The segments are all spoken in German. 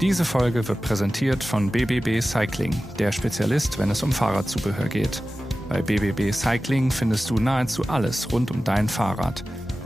Diese Folge wird präsentiert von BBB Cycling, der Spezialist, wenn es um Fahrradzubehör geht. Bei BBB Cycling findest du nahezu alles rund um dein Fahrrad.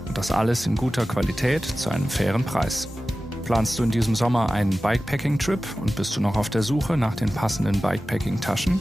Und das alles in guter Qualität zu einem fairen Preis. Planst du in diesem Sommer einen Bikepacking-Trip und bist du noch auf der Suche nach den passenden Bikepacking-Taschen?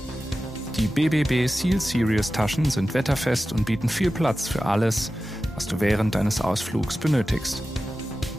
Die BBB Seal Series Taschen sind wetterfest und bieten viel Platz für alles, was du während deines Ausflugs benötigst.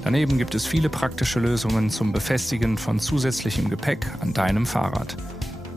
Daneben gibt es viele praktische Lösungen zum Befestigen von zusätzlichem Gepäck an deinem Fahrrad.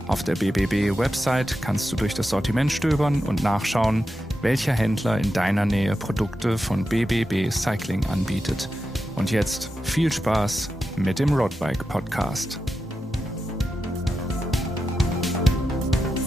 Auf der BBB-Website kannst du durch das Sortiment stöbern und nachschauen, welcher Händler in deiner Nähe Produkte von BBB Cycling anbietet. Und jetzt viel Spaß mit dem Roadbike Podcast.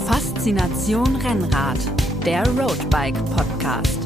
Faszination Rennrad, der Roadbike Podcast.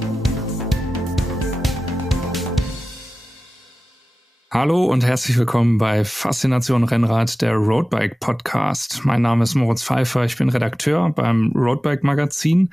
Hallo und herzlich willkommen bei Faszination Rennrad, der Roadbike Podcast. Mein Name ist Moritz Pfeiffer, ich bin Redakteur beim Roadbike Magazin.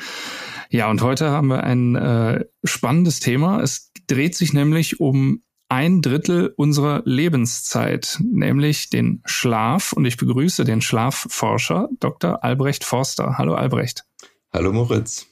Ja, und heute haben wir ein äh, spannendes Thema. Es dreht sich nämlich um ein Drittel unserer Lebenszeit, nämlich den Schlaf. Und ich begrüße den Schlafforscher Dr. Albrecht Forster. Hallo Albrecht. Hallo Moritz.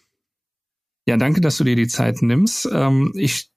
Ja, danke, dass du dir die Zeit nimmst. Ähm, ich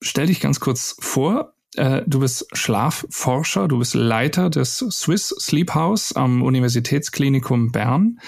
stelle dich ganz kurz vor. Äh, du bist Schlafforscher, du bist Leiter des Swiss Sleep House am Universitätsklinikum Bern.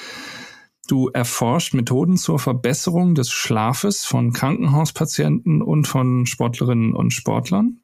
Du erforscht Methoden zur Verbesserung des Schlafes von Krankenhauspatienten und von Sportlerinnen und Sportlern.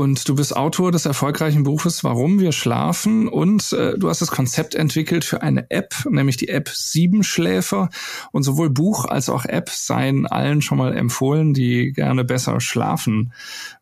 Und du bist Autor des erfolgreichen Buches Warum wir schlafen und äh, du hast das Konzept entwickelt für eine App, nämlich die App Siebenschläfer. Und sowohl Buch als auch App seien allen schon mal empfohlen, die gerne besser schlafen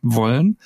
wollen.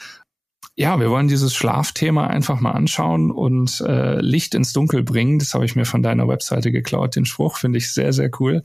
Ja, wir wollen dieses Schlafthema einfach mal anschauen und äh, Licht ins Dunkel bringen. Das habe ich mir von deiner Webseite geklaut. Den Spruch finde ich sehr, sehr cool.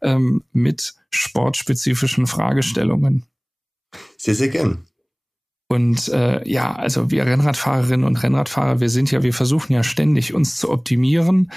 Ähm, mit sportspezifischen Fragestellungen. Sehr, sehr gern. Und äh, ja, also wir Rennradfahrerinnen und Rennradfahrer, wir sind ja, wir versuchen ja ständig uns zu optimieren.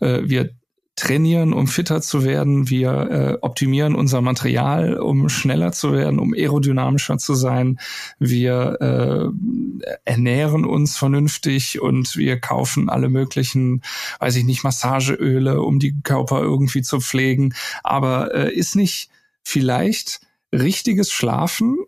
Äh, wir trainieren, um fitter zu werden. Wir äh, optimieren unser Material, um schneller zu werden, um aerodynamischer zu sein. Wir äh, ernähren uns vernünftig und wir kaufen alle möglichen, weiß ich nicht, Massageöle, um die Körper irgendwie zu pflegen. Aber äh, ist nicht vielleicht richtiges Schlafen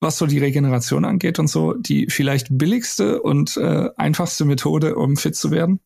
was so die Regeneration angeht und so, die vielleicht billigste und äh, einfachste Methode, um fit zu werden?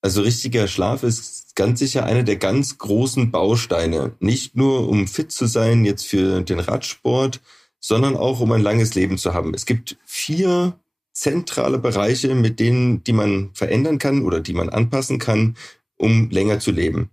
Also richtiger Schlaf ist ganz sicher einer der ganz großen Bausteine. Nicht nur um fit zu sein jetzt für den Radsport, sondern auch um ein langes Leben zu haben. Es gibt vier zentrale Bereiche, mit denen, die man verändern kann oder die man anpassen kann, um länger zu leben.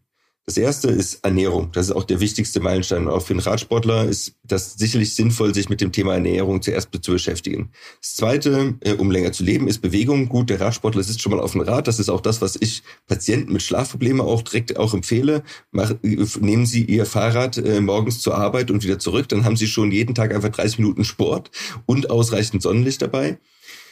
Das erste ist Ernährung. Das ist auch der wichtigste Meilenstein. Auch für einen Radsportler ist das sicherlich sinnvoll, sich mit dem Thema Ernährung zuerst zu beschäftigen. Das zweite, äh, um länger zu leben, ist Bewegung. Gut, der Radsportler sitzt schon mal auf dem Rad. Das ist auch das, was ich Patienten mit Schlafproblemen auch direkt auch empfehle. Nehmen Sie Ihr Fahrrad äh, morgens zur Arbeit und wieder zurück. Dann haben Sie schon jeden Tag einfach 30 Minuten Sport und ausreichend Sonnenlicht dabei.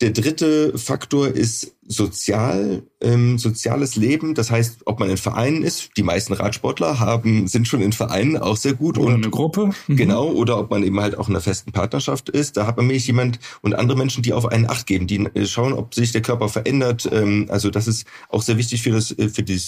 Der dritte Faktor ist sozial, ähm, soziales Leben. Das heißt, ob man in Vereinen ist. Die meisten Radsportler haben, sind schon in Vereinen auch sehr gut. Oder und, eine Gruppe. Mhm. Genau. Oder ob man eben halt auch in einer festen Partnerschaft ist. Da hat man nämlich jemand und andere Menschen, die auf einen Acht geben, die äh, schauen, ob sich der Körper verändert. Ähm, also das ist auch sehr wichtig für das, äh, für die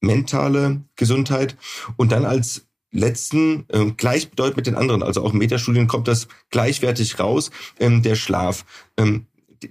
mentale Gesundheit. Und dann als letzten äh, gleichbedeutend mit den anderen, also auch in Metastudien kommt das gleichwertig raus, ähm, der Schlaf. Ähm,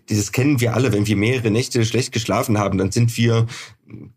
dieses kennen wir alle, wenn wir mehrere Nächte schlecht geschlafen haben, dann sind wir,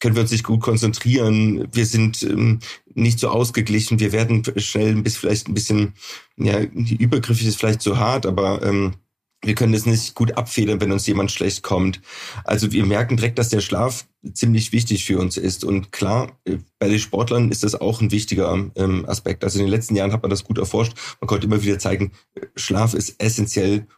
können wir uns nicht gut konzentrieren, wir sind ähm, nicht so ausgeglichen, wir werden schnell ein bisschen, vielleicht ein bisschen, ja, übergriffig ist vielleicht zu hart, aber ähm, wir können das nicht gut abfedern, wenn uns jemand schlecht kommt. Also wir merken direkt, dass der Schlaf ziemlich wichtig für uns ist. Und klar, äh, bei den Sportlern ist das auch ein wichtiger ähm, Aspekt. Also in den letzten Jahren hat man das gut erforscht. Man konnte immer wieder zeigen, Schlaf ist essentiell,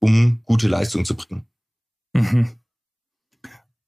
um gute Leistung zu bringen. Mhm.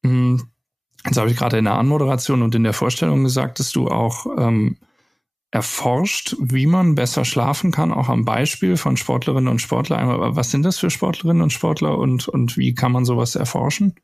mhm. Jetzt habe ich gerade in der Anmoderation und in der Vorstellung gesagt, dass du auch ähm, erforscht, wie man besser schlafen kann, auch am Beispiel von Sportlerinnen und Sportlern. Was sind das für Sportlerinnen und Sportler und, und wie kann man sowas erforschen?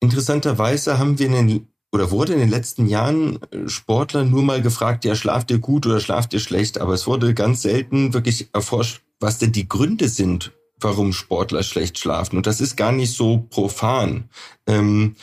Interessanterweise haben wir in den, oder wurde in den letzten Jahren Sportler nur mal gefragt, ja, schlaft ihr gut oder schlaft ihr schlecht? Aber es wurde ganz selten wirklich erforscht, was denn die Gründe sind, warum Sportler schlecht schlafen. Und das ist gar nicht so profan. Ähm,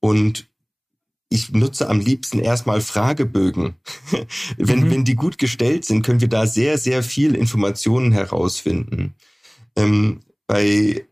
und ich nutze am liebsten erstmal Fragebögen. wenn, mhm. wenn die gut gestellt sind, können wir da sehr, sehr viel Informationen herausfinden. Ähm, bei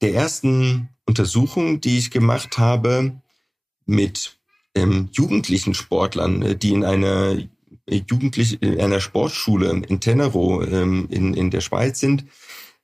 der ersten Untersuchung, die ich gemacht habe mit ähm, jugendlichen Sportlern, äh, die in einer jugendlich in einer Sportschule in Tenero ähm, in, in der Schweiz sind,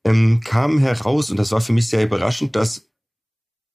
ähm, kam heraus, und das war für mich sehr überraschend, dass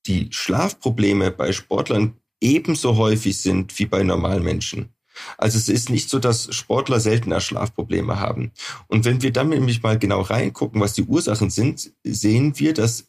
die Schlafprobleme bei Sportlern ebenso häufig sind wie bei normalen Menschen. Also es ist nicht so, dass Sportler seltener Schlafprobleme haben. Und wenn wir dann nämlich mal genau reingucken, was die Ursachen sind, sehen wir, dass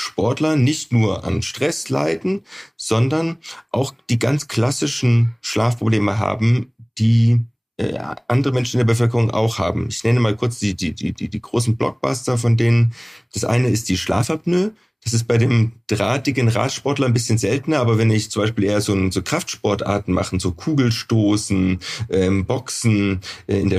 Sportler nicht nur an Stress leiden, sondern auch die ganz klassischen Schlafprobleme haben, die äh, andere Menschen in der Bevölkerung auch haben. Ich nenne mal kurz die, die, die, die großen Blockbuster von denen. Das eine ist die Schlafapnoe. Das ist bei dem drahtigen Radsportler ein bisschen seltener, aber wenn ich zum Beispiel eher so, so Kraftsportarten machen, so Kugelstoßen, ähm, Boxen, äh, in der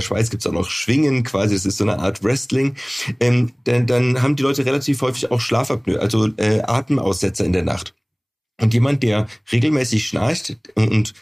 Schweiz gibt's auch noch Schwingen quasi, das ist so eine Art Wrestling, ähm, dann, dann haben die Leute relativ häufig auch Schlafapnoe, also äh, Atemaussetzer in der Nacht. Und jemand, der regelmäßig schnarcht und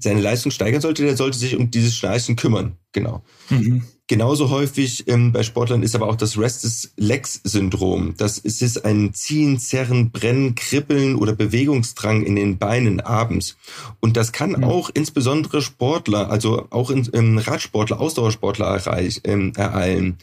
seine Leistung steigern sollte, der sollte sich um dieses Schnarchen kümmern. Genau. Mhm. Genauso häufig ähm, bei Sportlern ist aber auch das Restless Legs Syndrom. Das ist, ist ein Ziehen, Zerren, Brennen, Kribbeln oder Bewegungsdrang in den Beinen abends. Und das kann mhm. auch insbesondere Sportler, also auch in, ähm, Radsportler, Ausdauersportler erreich, ähm, ereilen.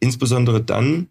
Insbesondere dann,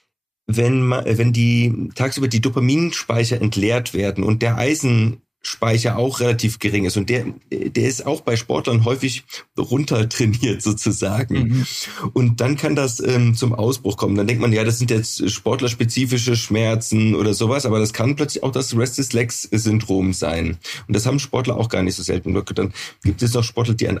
wenn, man, wenn die tagsüber die Dopaminspeicher entleert werden und der Eisen Speicher auch relativ gering ist. Und der, der ist auch bei Sportlern häufig runtertrainiert sozusagen. Mhm. Und dann kann das ähm, zum Ausbruch kommen. Dann denkt man, ja, das sind jetzt sportlerspezifische Schmerzen oder sowas, aber das kann plötzlich auch das Restless Legs Syndrom sein. Und das haben Sportler auch gar nicht so selten. Dann gibt es noch Sportler, die an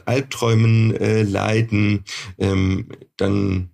Albträumen äh, leiden. Ähm, dann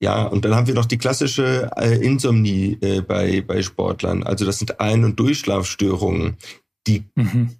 ja, und dann haben wir noch die klassische äh, Insomnie äh, bei, bei Sportlern. Also das sind Ein- und Durchschlafstörungen, die mhm.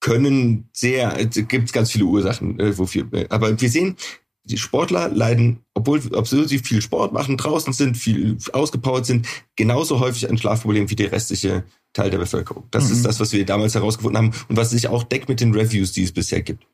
können sehr, gibt es ganz viele Ursachen, äh, wofür. Äh, aber wir sehen, die Sportler leiden, obwohl, obwohl sie viel Sport machen, draußen sind, viel ausgepowert sind, genauso häufig an Schlafproblemen wie der restliche Teil der Bevölkerung. Das mhm. ist das, was wir damals herausgefunden haben und was sich auch deckt mit den Reviews, die es bisher gibt.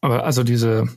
Aber also diese,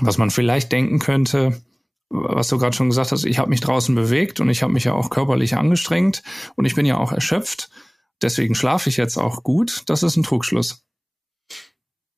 was man vielleicht denken könnte, was du gerade schon gesagt hast, ich habe mich draußen bewegt und ich habe mich ja auch körperlich angestrengt und ich bin ja auch erschöpft deswegen schlafe ich jetzt auch gut, das ist ein Trugschluss.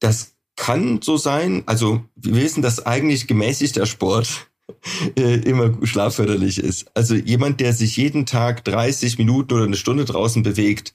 Das kann so sein. Also wir wissen, dass eigentlich gemäßigter Sport äh, immer schlafförderlich ist. Also jemand, der sich jeden Tag 30 Minuten oder eine Stunde draußen bewegt,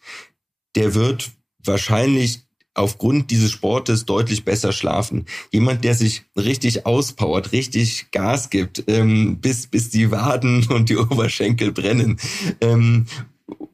der wird wahrscheinlich aufgrund dieses Sportes deutlich besser schlafen. Jemand, der sich richtig auspowert, richtig Gas gibt, ähm, bis, bis die Waden und die Oberschenkel brennen ähm,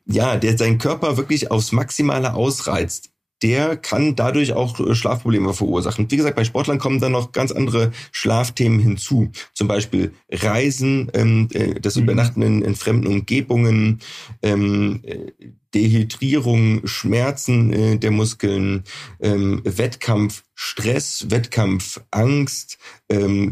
ja, der seinen Körper wirklich aufs Maximale ausreizt, der kann dadurch auch äh, Schlafprobleme verursachen. Wie gesagt, bei Sportlern kommen dann noch ganz andere Schlafthemen hinzu. Zum Beispiel Reisen, ähm, äh, das mhm. Übernachten in, in fremden Umgebungen, ähm, äh, Dehydrierung, Schmerzen äh, der Muskeln, ähm, Wettkampf, Stress, Wettkampf, Angst, ähm,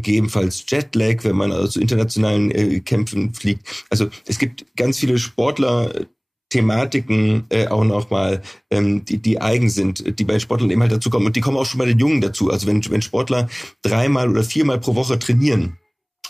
gegebenenfalls Jetlag, wenn man also zu internationalen äh, Kämpfen fliegt. Also es gibt ganz viele Sportler, Thematiken äh, auch nochmal, ähm, die, die eigen sind, die bei Sportlern eben halt dazukommen. Und die kommen auch schon bei den Jungen dazu. Also wenn, wenn Sportler dreimal oder viermal pro Woche trainieren,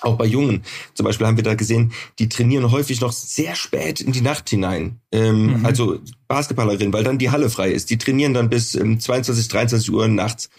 auch bei Jungen zum Beispiel haben wir da gesehen, die trainieren häufig noch sehr spät in die Nacht hinein. Ähm, mhm. Also Basketballerin, weil dann die Halle frei ist. Die trainieren dann bis ähm, 22, 23 Uhr nachts.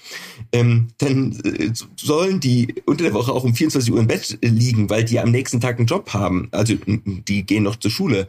Ähm, dann äh, sollen die unter der Woche auch um 24 Uhr im Bett liegen, weil die am nächsten Tag einen Job haben. Also die gehen noch zur Schule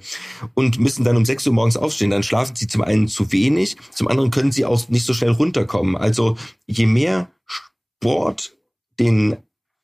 und müssen dann um 6 Uhr morgens aufstehen. Dann schlafen sie zum einen zu wenig, zum anderen können sie auch nicht so schnell runterkommen. Also je mehr Sport den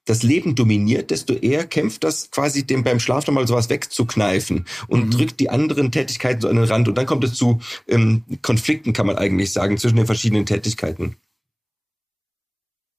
das Leben dominiert, desto eher kämpft das quasi dem beim Schlaf nochmal sowas wegzukneifen und mhm. drückt die anderen Tätigkeiten so an den Rand. Und dann kommt es zu ähm, Konflikten, kann man eigentlich sagen, zwischen den verschiedenen Tätigkeiten.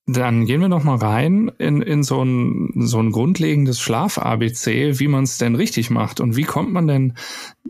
Dann gehen wir noch mal rein in, in so, ein, so ein grundlegendes Schlaf-ABC, wie man es denn richtig macht und wie kommt man denn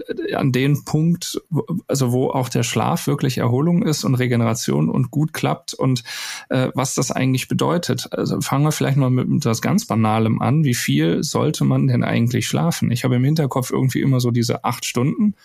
äh, an den Punkt, also wo auch der Schlaf wirklich Erholung ist und Regeneration und gut klappt und äh, was das eigentlich bedeutet. Also fangen wir vielleicht mal mit etwas ganz Banalem an. Wie viel sollte man denn eigentlich schlafen? Ich habe im Hinterkopf irgendwie immer so diese acht Stunden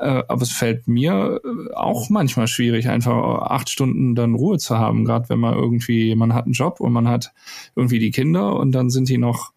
äh, aber es fällt mir äh, auch manchmal schwierig, einfach acht Stunden dann Ruhe zu haben, gerade wenn man irgendwie, man hat einen Job und man hat irgendwie die Kinder und dann sind die noch,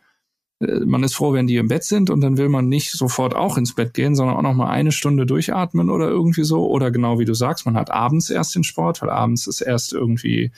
äh, man ist froh, wenn die im Bett sind und dann will man nicht sofort auch ins Bett gehen, sondern auch noch mal eine Stunde durchatmen oder irgendwie so. Oder genau wie du sagst, man hat abends erst den Sport, weil abends ist erst irgendwie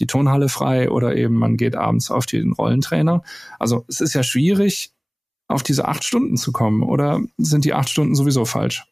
die Tonhalle frei oder eben man geht abends auf den Rollentrainer. Also es ist ja schwierig, auf diese acht Stunden zu kommen. Oder sind die acht Stunden sowieso falsch?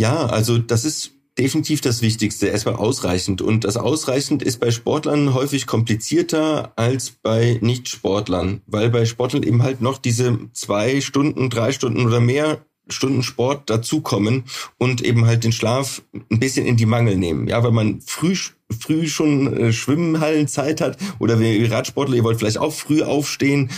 Ja, also das ist definitiv das Wichtigste. Erstmal ausreichend. Und das ausreichend ist bei Sportlern häufig komplizierter als bei Nicht-Sportlern, weil bei Sportlern eben halt noch diese zwei Stunden, drei Stunden oder mehr Stunden Sport dazukommen und eben halt den Schlaf ein bisschen in die Mangel nehmen. Ja, weil man früh früh schon äh, Schwimmhallenzeit hat oder wie Radsportler, ihr wollt vielleicht auch früh aufstehen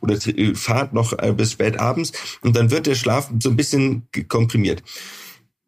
oder äh, fahrt noch äh, bis spät abends und dann wird der Schlaf so ein bisschen komprimiert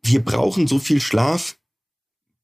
wir brauchen so viel Schlaf,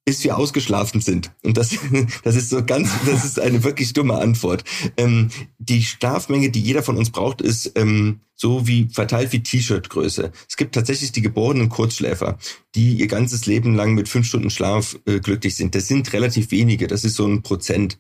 bis wir ausgeschlafen sind. Und das, das ist so ganz, das ist eine wirklich dumme Antwort. Ähm, die Schlafmenge, die jeder von uns braucht, ist ähm, so wie verteilt wie T-Shirt-Größe. Es gibt tatsächlich die geborenen Kurzschläfer, die ihr ganzes Leben lang mit fünf Stunden Schlaf äh, glücklich sind. Das sind relativ wenige, das ist so ein Prozent.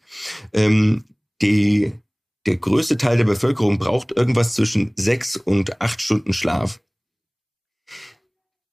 Ähm, die, der größte Teil der Bevölkerung braucht irgendwas zwischen sechs und acht Stunden Schlaf.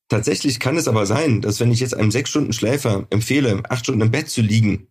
Tatsächlich kann es aber sein, dass wenn ich jetzt einem sechs Stunden Schläfer empfehle, acht Stunden im Bett zu liegen,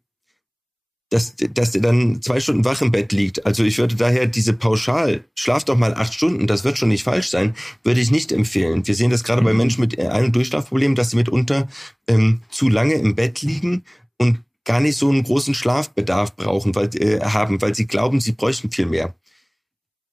dass, dass der dann zwei Stunden wach im Bett liegt. Also ich würde daher diese pauschal, schlaf doch mal acht Stunden, das wird schon nicht falsch sein, würde ich nicht empfehlen. Wir sehen das gerade mhm. bei Menschen mit einem Durchschlafproblem, dass sie mitunter ähm, zu lange im Bett liegen und gar nicht so einen großen Schlafbedarf brauchen, weil, äh, haben, weil sie glauben, sie bräuchten viel mehr.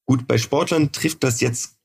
Gut, bei Sportlern trifft das jetzt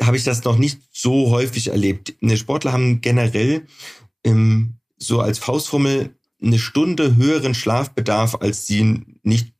habe ich das noch nicht so häufig erlebt. Sportler haben generell ähm, so als Faustformel eine Stunde höheren Schlafbedarf als die nicht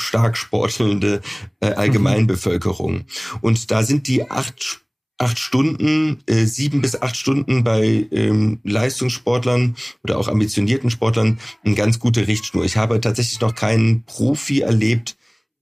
stark sportelnde äh, Allgemeinbevölkerung. Und da sind die acht, acht Stunden, äh, sieben bis acht Stunden bei ähm, Leistungssportlern oder auch ambitionierten Sportlern eine ganz gute Richtschnur. Ich habe tatsächlich noch keinen Profi erlebt,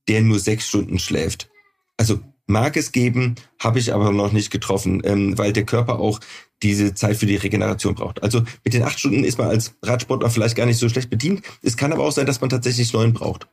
der nur sechs Stunden schläft. Also mag es geben, habe ich aber noch nicht getroffen, ähm, weil der Körper auch diese Zeit für die Regeneration braucht. Also mit den acht Stunden ist man als Radsportler vielleicht gar nicht so schlecht bedient. Es kann aber auch sein, dass man tatsächlich neun braucht.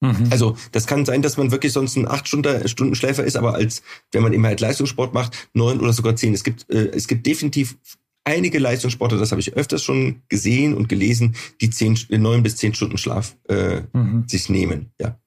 Mhm. Also das kann sein, dass man wirklich sonst ein acht Stunden, Schläfer ist, aber als wenn man immer halt Leistungssport macht, neun oder sogar zehn. Es gibt äh, es gibt definitiv einige Leistungssportler, das habe ich öfters schon gesehen und gelesen, die zehn neun bis zehn Stunden Schlaf äh, mhm. sich nehmen. Ja.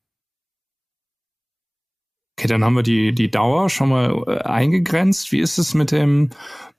Okay, dann haben wir die, die Dauer schon mal äh, eingegrenzt. Wie ist es mit dem,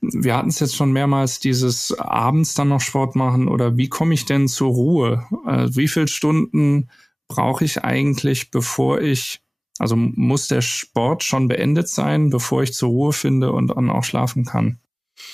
wir hatten es jetzt schon mehrmals, dieses abends dann noch Sport machen oder wie komme ich denn zur Ruhe? Äh, wie viele Stunden brauche ich eigentlich, bevor ich, also muss der Sport schon beendet sein, bevor ich zur Ruhe finde und dann auch schlafen kann?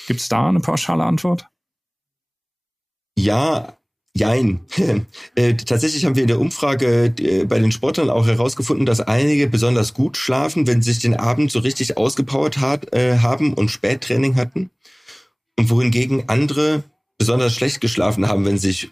Gibt es da eine pauschale Antwort? Ja, Jein. äh, tatsächlich haben wir in der Umfrage äh, bei den Sportlern auch herausgefunden, dass einige besonders gut schlafen, wenn sie sich den Abend so richtig ausgepowert hat, äh, haben und Spättraining hatten. Und wohingegen andere besonders schlecht geschlafen haben, wenn sie sich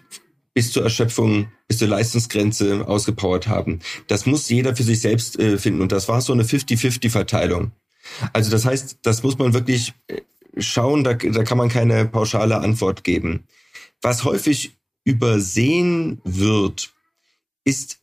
bis zur Erschöpfung, bis zur Leistungsgrenze ausgepowert haben. Das muss jeder für sich selbst finden. Und das war so eine 50-50-Verteilung. Also das heißt, das muss man wirklich schauen, da, da kann man keine pauschale Antwort geben. Was häufig übersehen wird, ist,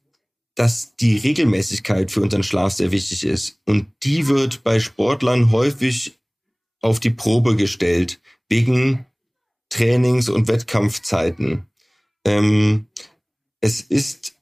dass die Regelmäßigkeit für unseren Schlaf sehr wichtig ist. Und die wird bei Sportlern häufig auf die Probe gestellt, wegen Trainings- und Wettkampfzeiten. Ähm, es ist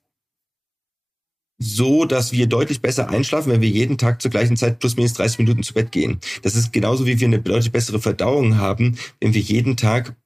so, dass wir deutlich besser einschlafen, wenn wir jeden Tag zur gleichen Zeit plus minus 30 Minuten zu Bett gehen. Das ist genauso wie wir eine deutlich bessere Verdauung haben, wenn wir jeden Tag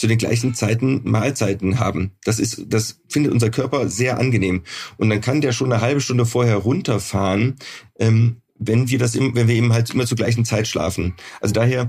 zu den gleichen Zeiten Mahlzeiten haben. Das ist, das findet unser Körper sehr angenehm. Und dann kann der schon eine halbe Stunde vorher runterfahren, ähm, wenn wir das, wenn wir eben halt immer zur gleichen Zeit schlafen. Also daher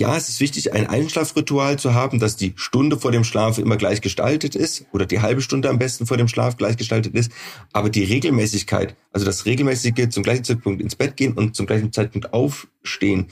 ja, es ist wichtig, ein Einschlafritual zu haben, dass die Stunde vor dem Schlaf immer gleich gestaltet ist oder die halbe Stunde am besten vor dem Schlaf gleich gestaltet ist. Aber die Regelmäßigkeit, also das regelmäßige zum gleichen Zeitpunkt ins Bett gehen und zum gleichen Zeitpunkt aufstehen,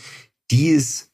die ist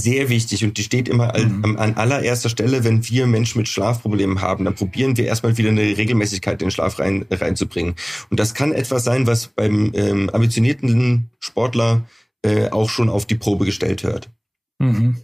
sehr wichtig und die steht immer mhm. an allererster Stelle, wenn wir Menschen mit Schlafproblemen haben, dann probieren wir erstmal wieder eine Regelmäßigkeit in den Schlaf rein, reinzubringen. Und das kann etwas sein, was beim ähm, ambitionierten Sportler äh, auch schon auf die Probe gestellt wird. Mhm.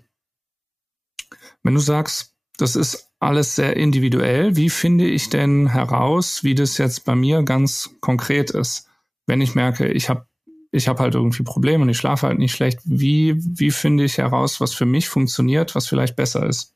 Wenn du sagst, das ist alles sehr individuell, wie finde ich denn heraus, wie das jetzt bei mir ganz konkret ist? Wenn ich merke, ich habe ich hab halt irgendwie Probleme und ich schlafe halt nicht schlecht, wie, wie finde ich heraus, was für mich funktioniert, was vielleicht besser ist?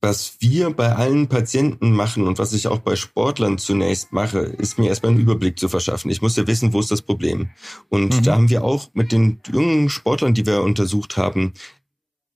Was wir bei allen Patienten machen und was ich auch bei Sportlern zunächst mache, ist mir erstmal einen Überblick zu verschaffen. Ich muss ja wissen, wo ist das Problem. Und mhm. da haben wir auch mit den jungen Sportlern, die wir untersucht haben,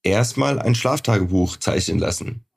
erstmal ein Schlaftagebuch zeichnen lassen.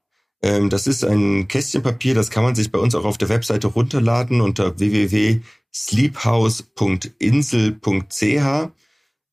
Ähm, das ist ein Kästchen Papier, das kann man sich bei uns auch auf der Webseite runterladen unter www.sleephouse.insel.ch.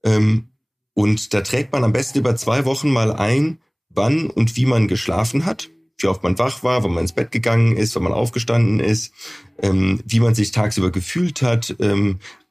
Ähm, und da trägt man am besten über zwei Wochen mal ein, wann und wie man geschlafen hat, wie oft man wach war, wann man ins Bett gegangen ist, wann man aufgestanden ist, ähm, wie man sich tagsüber gefühlt hat,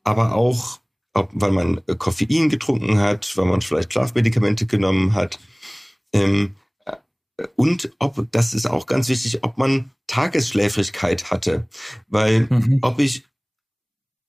aber auch, ob, wann man äh, Koffein getrunken hat, wann man vielleicht Schlafmedikamente genommen hat. Und ob, das ist auch ganz wichtig, ob man Tagesschläfrigkeit hatte. Weil mhm. ob ich,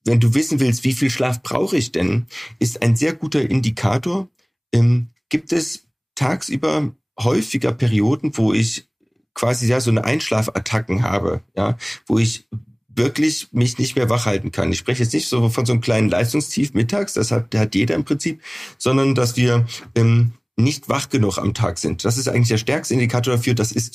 wenn du wissen willst, wie viel Schlaf brauche ich denn, ist ein sehr guter Indikator. Ähm, gibt es tagsüber häufiger Perioden, wo ich quasi ja so eine Einschlafattacken habe, ja, wo ich wirklich mich nicht mehr wach halten kann. Ich spreche jetzt nicht so von so einem kleinen Leistungstief mittags, das hat, hat jeder im Prinzip, sondern dass wir ähm, nicht wach genug am Tag sind. Das ist eigentlich der stärkste Indikator dafür, das ist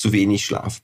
zu wenig Schlaf.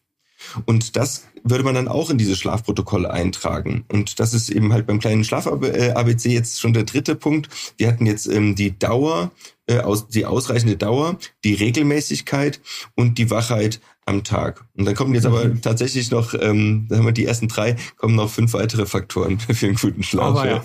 Und das würde man dann auch in diese Schlafprotokolle eintragen. Und das ist eben halt beim kleinen Schlaf-ABC jetzt schon der dritte Punkt. Wir hatten jetzt ähm, die Dauer, äh, aus, die ausreichende Dauer, die Regelmäßigkeit und die Wachheit am Tag. Und dann kommen jetzt aber mhm. tatsächlich noch, ähm, da haben wir die ersten drei, kommen noch fünf weitere Faktoren für einen guten Schlaf. Aber ja.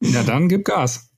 ja, dann gib Gas.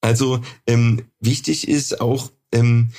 Also ähm, wichtig ist auch, ähm,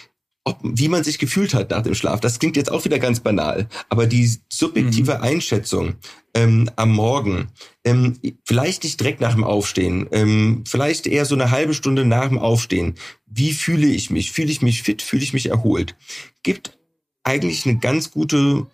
ob, wie man sich gefühlt hat nach dem Schlaf. Das klingt jetzt auch wieder ganz banal, aber die subjektive mhm. Einschätzung ähm, am Morgen, ähm, vielleicht nicht direkt nach dem Aufstehen, ähm, vielleicht eher so eine halbe Stunde nach dem Aufstehen. Wie fühle ich mich? Fühle ich mich fit? Fühle ich mich erholt? Gibt eigentlich eine ganz gute,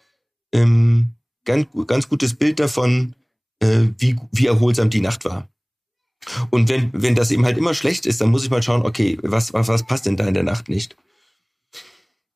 ähm, ganz, ganz gutes Bild davon, äh, wie, wie erholsam die Nacht war. Und wenn, wenn das eben halt immer schlecht ist, dann muss ich mal schauen, okay, was, was, was passt denn da in der Nacht nicht?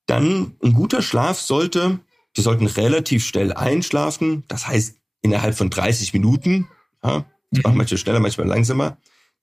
Dann ein guter Schlaf sollte, wir sollten relativ schnell einschlafen, das heißt innerhalb von 30 Minuten. Ja, das mhm. manchmal schneller, manchmal langsamer.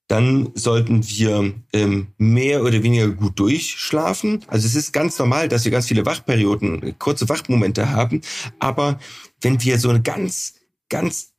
Dann sollten wir ähm, mehr oder weniger gut durchschlafen. Also es ist ganz normal, dass wir ganz viele Wachperioden, kurze Wachmomente haben. Aber wenn wir so eine ganz, ganz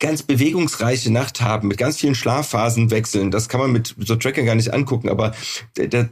ganz bewegungsreiche Nacht haben, mit ganz vielen Schlafphasen wechseln. Das kann man mit so Tracker gar nicht angucken, aber der,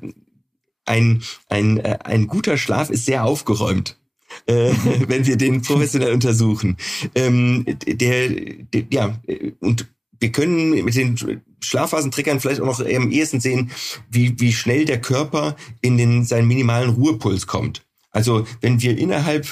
ein, ein, äh, ein guter Schlaf ist sehr aufgeräumt. äh, wenn wir den professionell untersuchen. Ähm, der, der, ja, und wir können mit den Schlafphasentriggern vielleicht auch noch am ehesten sehen, wie, wie schnell der Körper in den, seinen minimalen Ruhepuls kommt. Also wenn wir innerhalb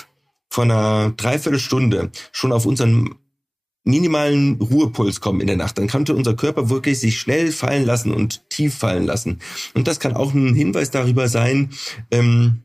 von einer Dreiviertelstunde schon auf unseren minimalen Ruhepuls kommen in der Nacht, dann könnte unser Körper wirklich sich schnell fallen lassen und tief fallen lassen. Und das kann auch ein Hinweis darüber sein, ähm,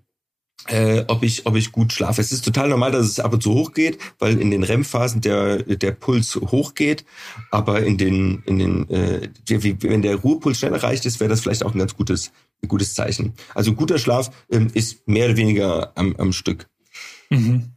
äh, ob ich ob ich gut schlafe. Es ist total normal, dass es ab und zu hochgeht, weil in den REM-Phasen der der Puls hochgeht, aber in den in den äh, wenn der Ruhepuls schnell erreicht ist, wäre das vielleicht auch ein ganz gutes ein gutes Zeichen. Also guter Schlaf ähm, ist mehr oder weniger am, am Stück. Mhm.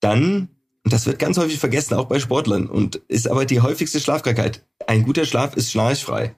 Dann und das wird ganz häufig vergessen, auch bei Sportlern, und ist aber die häufigste Schlafkrankheit. Ein guter Schlaf ist schnarchfrei.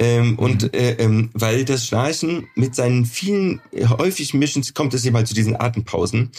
Ähm, mhm. Und äh, ähm, weil das Schnarchen mit seinen vielen äh, häufigen Missions kommt es eben halt zu diesen Atempausen.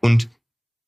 Und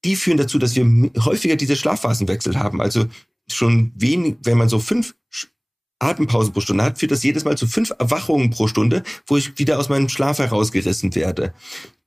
die führen dazu, dass wir häufiger diese Schlafphasenwechsel haben. Also schon wenig, wenn man so fünf Atempausen pro Stunde hat, führt das jedes Mal zu fünf Erwachungen pro Stunde, wo ich wieder aus meinem Schlaf herausgerissen werde.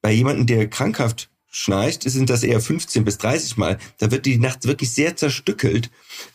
Bei jemandem, der krankhaft schnarcht, sind das eher 15 bis 30 Mal. Da wird die Nacht wirklich sehr zerstückelt.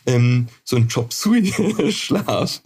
Ähm, so ein Chop Schlaf.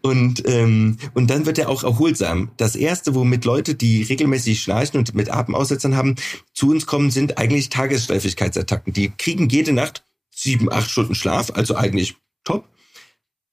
Und, ähm, und dann wird er auch erholsam. Das erste, womit Leute, die regelmäßig schnarchen und mit Atemaussetzern haben, zu uns kommen, sind eigentlich Tagesschläfigkeitsattacken. Die kriegen jede Nacht sieben, acht Stunden Schlaf, also eigentlich top.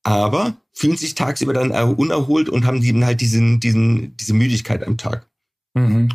Aber fühlen sich tagsüber dann unerholt und haben eben halt diesen, diesen, diese Müdigkeit am Tag. Mhm.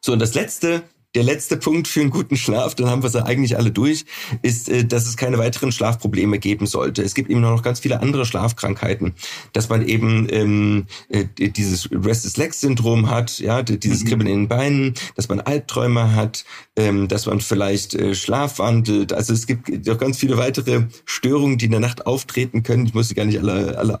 So, und das letzte, der letzte Punkt für einen guten Schlaf, dann haben wir sie eigentlich alle durch, ist, äh, dass es keine weiteren Schlafprobleme geben sollte. Es gibt eben noch ganz viele andere Schlafkrankheiten, dass man eben ähm, äh, dieses Restless Legs Syndrom hat, ja, dieses mhm. Kribbeln in den Beinen, dass man Albträume hat, ähm, dass man vielleicht äh, schlafwandelt. Also es gibt noch ganz viele weitere Störungen, die in der Nacht auftreten können. Ich muss sie gar nicht alle, alle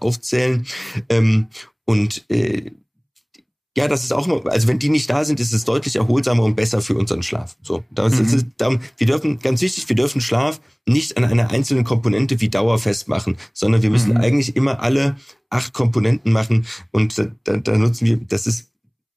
aufzählen. Ähm, und äh, ja, das ist auch immer, also wenn die nicht da sind, ist es deutlich erholsamer und besser für unseren Schlaf. So, das mhm. ist, darum, wir dürfen, ganz wichtig, wir dürfen Schlaf nicht an einer einzelnen Komponente wie Dauer festmachen, sondern wir müssen mhm. eigentlich immer alle acht Komponenten machen und da, da, nutzen wir, das ist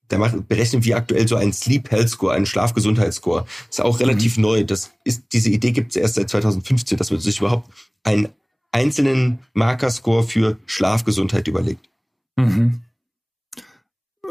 da machen, berechnen wir aktuell so einen Sleep Health Score, einen Schlafgesundheitsscore. Ist auch relativ mhm. neu. Das ist, diese Idee gibt es erst seit 2015, dass man sich überhaupt einen einzelnen Markerscore für Schlafgesundheit überlegt. Mhm.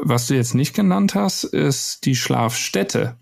Was du jetzt nicht genannt hast, ist die Schlafstätte.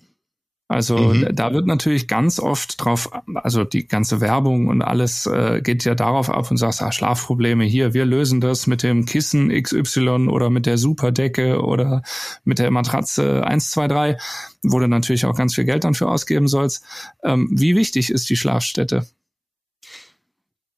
Also mhm. da wird natürlich ganz oft drauf, also die ganze Werbung und alles äh, geht ja darauf ab und sagst, ah, Schlafprobleme hier, wir lösen das mit dem Kissen XY oder mit der Superdecke oder mit der Matratze 123, wo du natürlich auch ganz viel Geld dafür ausgeben sollst. Ähm, wie wichtig ist die Schlafstätte?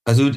Also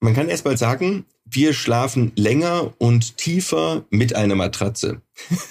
man kann erst mal sagen, wir schlafen länger und tiefer mit einer Matratze.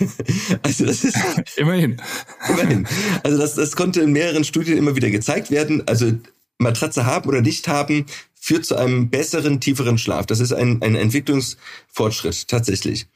also das ist immerhin. Immerhin. Also das, das konnte in mehreren Studien immer wieder gezeigt werden. Also Matratze haben oder nicht haben führt zu einem besseren, tieferen Schlaf. Das ist ein, ein Entwicklungsfortschritt tatsächlich.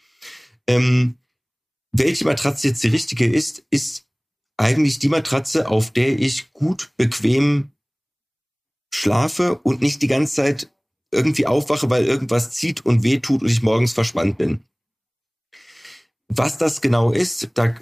Ähm, welche Matratze jetzt die richtige ist, ist eigentlich die Matratze, auf der ich gut, bequem schlafe und nicht die ganze Zeit irgendwie aufwache, weil irgendwas zieht und weh tut und ich morgens verspannt bin. Was das genau ist, da,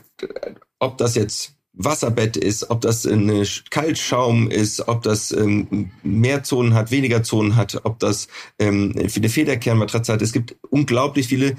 ob das jetzt Wasserbett ist, ob das eine Kaltschaum ist, ob das ähm, mehr Zonen hat, weniger Zonen hat, ob das ähm, eine Federkernmatratze hat. Es gibt unglaublich viele.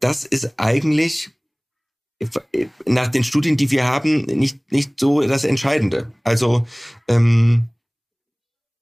Das ist eigentlich nach den Studien, die wir haben, nicht, nicht so das Entscheidende. Also ähm,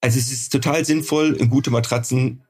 also es ist total sinnvoll, gute Matratzen,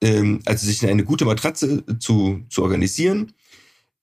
ähm, also sich eine gute Matratze zu, zu organisieren.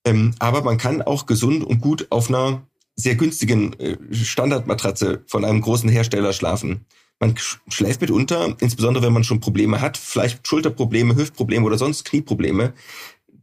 Ähm, aber man kann auch gesund und gut auf einer sehr günstigen äh, Standardmatratze von einem großen Hersteller schlafen. Man schläft mitunter, insbesondere wenn man schon Probleme hat, vielleicht Schulterprobleme, Hüftprobleme oder sonst Knieprobleme,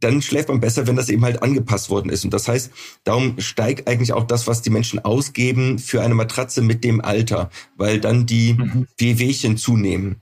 dann schläft man besser, wenn das eben halt angepasst worden ist. Und das heißt, darum steigt eigentlich auch das, was die Menschen ausgeben für eine Matratze mit dem Alter, weil dann die mhm. Wehwehchen zunehmen.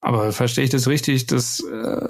Aber verstehe ich das richtig, dass äh,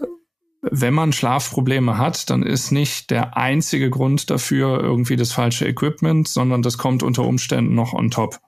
wenn man Schlafprobleme hat, dann ist nicht der einzige Grund dafür irgendwie das falsche Equipment, sondern das kommt unter Umständen noch on top.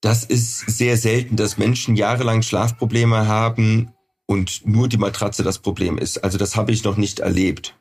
Das ist sehr selten, dass Menschen jahrelang Schlafprobleme haben und nur die Matratze das Problem ist. Also das habe ich noch nicht erlebt.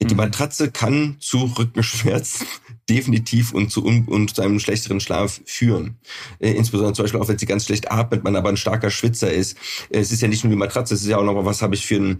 Die mhm. Matratze kann zu Rückenschmerzen definitiv und zu, und zu einem schlechteren Schlaf führen. Äh, insbesondere zum Beispiel auch, wenn sie ganz schlecht atmet, man aber ein starker Schwitzer ist. Es ist ja nicht nur die Matratze, es ist ja auch noch mal, was habe ich für, ein,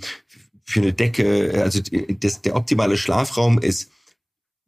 für eine Decke. Also das, der optimale Schlafraum ist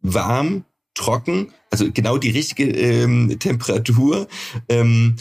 warm, trocken, also genau die richtige ähm, Temperatur ähm,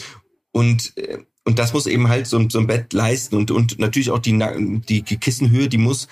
und äh, und das muss eben halt so, so ein Bett leisten und, und natürlich auch die, die, Kissenhöhe, die muss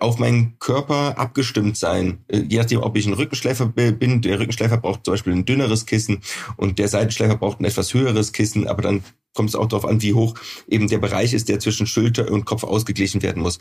auf meinen Körper abgestimmt sein. Äh, je nachdem, ob ich ein Rückenschläfer bin. Der Rückenschläfer braucht zum Beispiel ein dünneres Kissen und der Seitenschläfer braucht ein etwas höheres Kissen, aber dann kommt es auch darauf an, wie hoch eben der Bereich ist, der zwischen Schulter und Kopf ausgeglichen werden muss.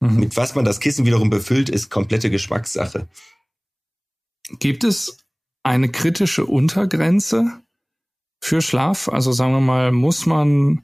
Mhm. Mit was man das Kissen wiederum befüllt, ist komplette Geschmackssache. Gibt es eine kritische Untergrenze für Schlaf? Also sagen wir mal, muss man,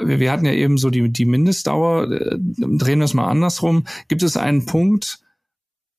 wir, wir hatten ja eben so die, die Mindestdauer, äh, drehen wir es mal andersrum. Gibt es einen Punkt,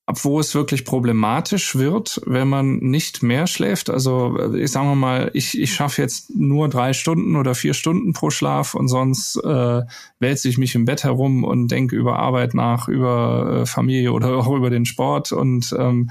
ab wo es wirklich problematisch wird, wenn man nicht mehr schläft. Also ich sage mal, ich, ich schaffe jetzt nur drei Stunden oder vier Stunden pro Schlaf und sonst äh, wälze ich mich im Bett herum und denke über Arbeit nach, über äh, Familie oder auch über den Sport. Und ähm,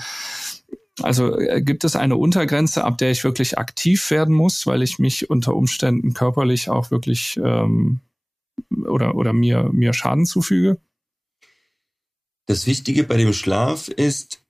Also äh, gibt es eine Untergrenze, ab der ich wirklich aktiv werden muss, weil ich mich unter Umständen körperlich auch wirklich ähm, oder, oder mir, mir Schaden zufüge? Das Wichtige bei dem Schlaf ist,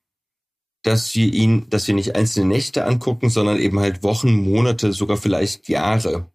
dass wir ihn, dass wir nicht einzelne Nächte angucken, sondern eben halt Wochen, Monate, sogar vielleicht Jahre.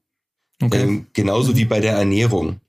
Okay. Ähm, genauso mhm. wie bei der Ernährung.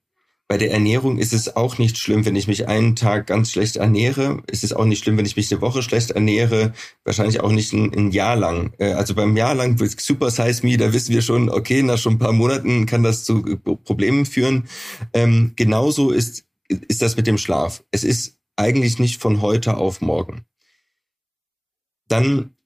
Bei der Ernährung ist es auch nicht schlimm, wenn ich mich einen Tag ganz schlecht ernähre. Es ist auch nicht schlimm, wenn ich mich eine Woche schlecht ernähre. Wahrscheinlich auch nicht ein, ein Jahr lang. Äh, also beim Jahr lang Super Size Me, da wissen wir schon, okay, nach schon ein paar Monaten kann das zu Problemen führen. Ähm, genauso ist, ist das mit dem Schlaf. Es ist eigentlich nicht von heute auf morgen. Dann,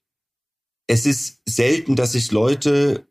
es ist selten, dass sich Leute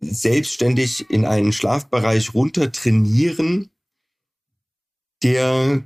selbstständig in einen Schlafbereich runter trainieren, der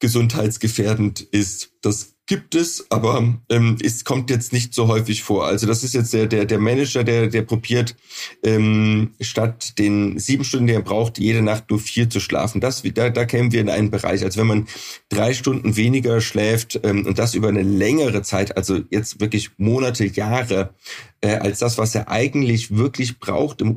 gesundheitsgefährdend ist. Das gibt es, aber ähm, es kommt jetzt nicht so häufig vor. Also das ist jetzt der, der, der Manager, der, der probiert, ähm, statt den sieben Stunden, die er braucht, jede Nacht nur vier zu schlafen. Das, da, da kämen wir in einen Bereich. Also wenn man drei Stunden weniger schläft ähm, und das über eine längere Zeit, also jetzt wirklich Monate, Jahre, äh, als das, was er eigentlich wirklich braucht, im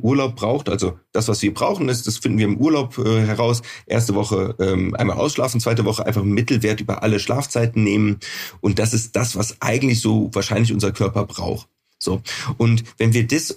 Urlaub braucht. Also das, was wir brauchen, ist, das finden wir im Urlaub äh, heraus. Erste Woche ähm, einmal ausschlafen, zweite Woche einfach Mittelwert über alle Schlafzeiten nehmen. Und das ist das, was eigentlich so wahrscheinlich unser Körper braucht. So. Und wenn wir das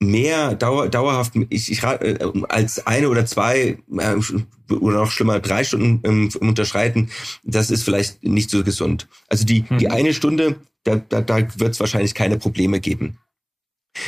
mehr dauer, dauerhaft ich, ich, äh, als eine oder zwei äh, oder noch schlimmer drei Stunden ähm, unterschreiten, das ist vielleicht nicht so gesund. Also die, mhm. die eine Stunde da, da, da wird es wahrscheinlich keine Probleme geben.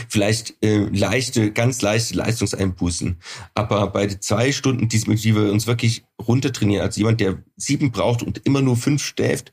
Vielleicht äh, leichte, ganz leichte Leistungseinbußen. Aber bei zwei Stunden, die, die wir uns wirklich runtertrainieren, also jemand, der sieben braucht und immer nur fünf schläft,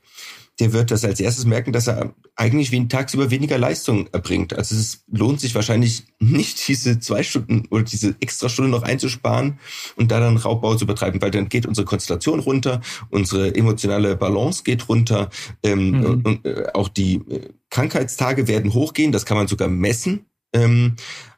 der wird das als erstes merken, dass er eigentlich wie tagsüber weniger Leistung erbringt. Also es lohnt sich wahrscheinlich nicht, diese zwei Stunden oder diese extra Stunde noch einzusparen und da dann Raubbau zu betreiben, weil dann geht unsere Konzentration runter, unsere emotionale Balance geht runter, ähm, mhm. und äh, auch die äh, Krankheitstage werden hochgehen, das kann man sogar messen. Ähm,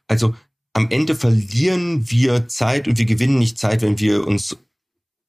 also am Ende verlieren wir Zeit und wir gewinnen nicht Zeit, wenn wir uns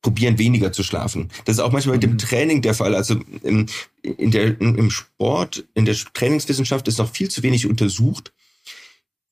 probieren, weniger zu schlafen. Das ist auch manchmal mit dem mhm. Training der Fall. Also im, in der, im Sport, in der Trainingswissenschaft ist noch viel zu wenig untersucht.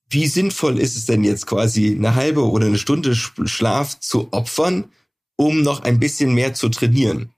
Wie sinnvoll ist es denn jetzt quasi eine halbe oder eine Stunde Schlaf zu opfern, um noch ein bisschen mehr zu trainieren?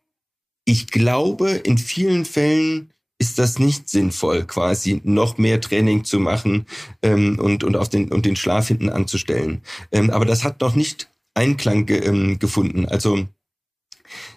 Ich glaube, in vielen Fällen ist das nicht sinnvoll, quasi noch mehr Training zu machen ähm, und, und auf den, und den Schlaf hinten anzustellen. Ähm, aber das hat noch nicht Einklang ge, ähm, gefunden. Also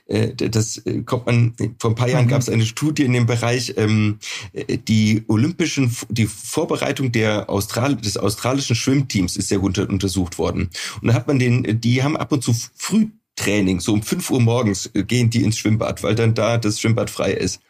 äh, das äh, kommt man, vor ein paar Jahren mhm. gab es eine Studie in dem Bereich, ähm, äh, die olympischen, die Vorbereitung der Austral des australischen Schwimmteams ist sehr gut untersucht worden. Und da hat man den, die haben ab und zu Frühtraining, so um fünf Uhr morgens gehen die ins Schwimmbad, weil dann da das Schwimmbad frei ist.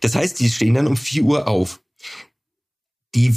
Das heißt, die stehen dann um vier Uhr auf. Die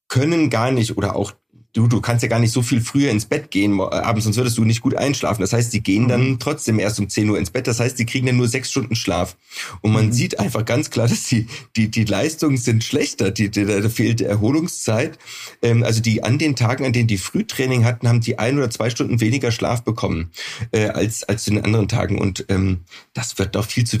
können gar nicht oder auch du, du kannst ja gar nicht so viel früher ins Bett gehen äh, abends, sonst würdest du nicht gut einschlafen. Das heißt, die gehen dann mhm. trotzdem erst um 10 Uhr ins Bett. Das heißt, die kriegen dann nur sechs Stunden Schlaf. Und man mhm. sieht einfach ganz klar, dass die, die, die Leistungen sind schlechter. Die, die, da fehlt Erholungszeit. Ähm, also die an den Tagen, an denen die Frühtraining hatten, haben die ein oder zwei Stunden weniger Schlaf bekommen äh, als, als zu den anderen Tagen. Und ähm, das wird doch viel zu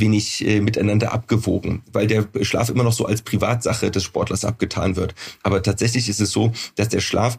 wenig äh, miteinander abgewogen, weil der Schlaf immer noch so als Privatsache des Sportlers abgetan wird. Aber tatsächlich ist es so, dass der Schlaf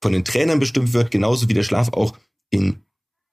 von den Trainern bestimmt wird, genauso wie der Schlaf auch in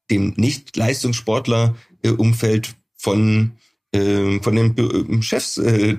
dem Nicht-Leistungssportler-Umfeld von, äh, von den äh, Chefs äh,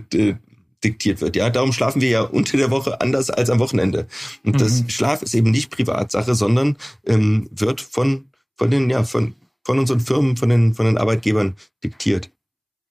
diktiert wird. Ja, darum schlafen wir ja unter der Woche anders als am Wochenende. Und mhm. das Schlaf ist eben nicht Privatsache, sondern ähm, wird von, von den, ja, von, von unseren Firmen, von den, von den Arbeitgebern diktiert.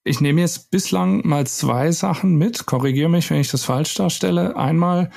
Ich nehme jetzt bislang mal zwei Sachen mit. Korrigiere mich, wenn ich das falsch darstelle. Einmal,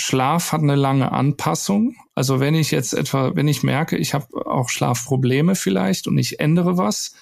Schlaf hat eine lange Anpassung. Also wenn ich jetzt etwa, wenn ich merke, ich habe auch Schlafprobleme vielleicht und ich ändere was,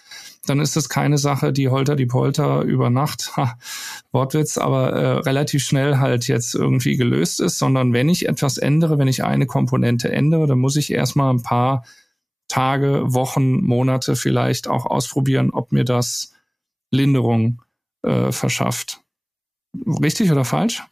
dann ist das keine Sache, die holter die Polter über Nacht, ha, Wortwitz, aber äh, relativ schnell halt jetzt irgendwie gelöst ist, sondern wenn ich etwas ändere, wenn ich eine Komponente ändere, dann muss ich erstmal ein paar Tage, Wochen, Monate vielleicht auch ausprobieren, ob mir das Linderung äh, verschafft. Richtig oder falsch?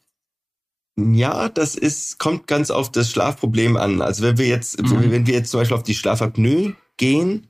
Ja, das ist, kommt ganz auf das Schlafproblem an. Also wenn wir jetzt, mhm. wenn wir jetzt zum Beispiel auf die Schlafapnoe gehen,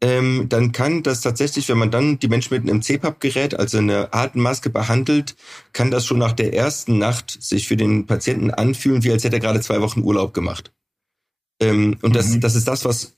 ähm, dann kann das tatsächlich, wenn man dann die Menschen mit einem CPAP-Gerät, also eine Atemmaske behandelt, kann das schon nach der ersten Nacht sich für den Patienten anfühlen, wie als hätte er gerade zwei Wochen Urlaub gemacht. Ähm, und mhm. das, das ist das, was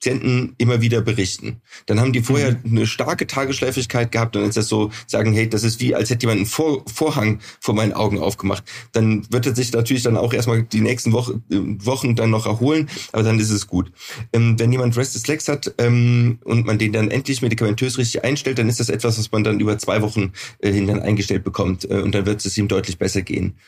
Patienten immer wieder berichten. Dann haben die vorher mhm. eine starke Tagesschläfrigkeit gehabt und ist das so, sagen, hey, das ist wie, als hätte jemand einen Vor Vorhang vor meinen Augen aufgemacht. Dann wird er sich natürlich dann auch erstmal die nächsten Woche, äh, Wochen dann noch erholen, aber dann ist es gut. Ähm, wenn jemand Restless Legs hat ähm, und man den dann endlich medikamentös richtig einstellt, dann ist das etwas, was man dann über zwei Wochen äh, hin dann eingestellt bekommt äh, und dann wird es ihm deutlich besser gehen.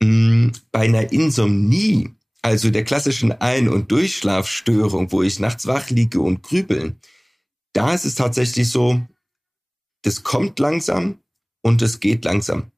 Ähm, bei einer Insomnie also der klassischen Ein- und Durchschlafstörung, wo ich nachts wach liege und grübeln, da ist es tatsächlich so, das kommt langsam und es geht langsam.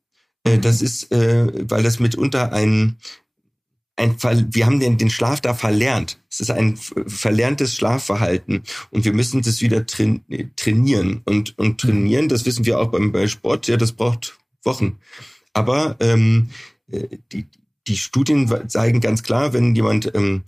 Äh, mhm. Das ist, äh, weil das mitunter ein, ein wir haben den, den Schlaf da verlernt. Es ist ein verlerntes Schlafverhalten und wir müssen das wieder trainieren. Und, und mhm. trainieren, das wissen wir auch beim, beim Sport, ja, das braucht Wochen. Aber ähm, äh, die, die Studien zeigen ganz klar, wenn jemand ähm,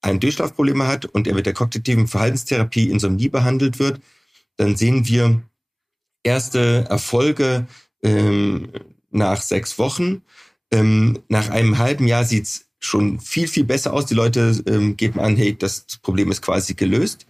ein Durchschlafproblem hat und er mit der kognitiven Verhaltenstherapie Insomnie behandelt wird, dann sehen wir erste Erfolge ähm, nach sechs Wochen. Ähm, nach einem halben Jahr sieht's schon viel, viel besser aus. Die Leute ähm, geben an, hey, das Problem ist quasi gelöst.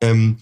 Ähm,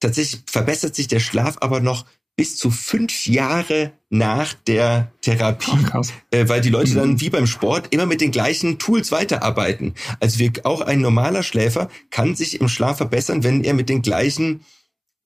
tatsächlich verbessert sich der Schlaf aber noch bis zu fünf Jahre nach der Therapie, oh, äh, weil die Leute dann mhm. wie beim Sport immer mit den gleichen Tools weiterarbeiten. Also wir, auch ein normaler Schläfer kann sich im Schlaf verbessern, wenn er mit den gleichen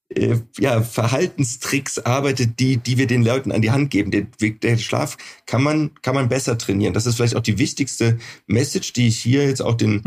äh, ja, Verhaltenstricks arbeitet, die, die wir den Leuten an die Hand geben. Der, der Schlaf kann man, kann man besser trainieren. Das ist vielleicht auch die wichtigste Message, die ich hier jetzt auch den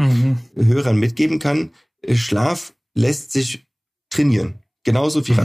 mhm. Hörern mitgeben kann. Äh, Schlaf lässt sich trainieren. Genauso wie mhm.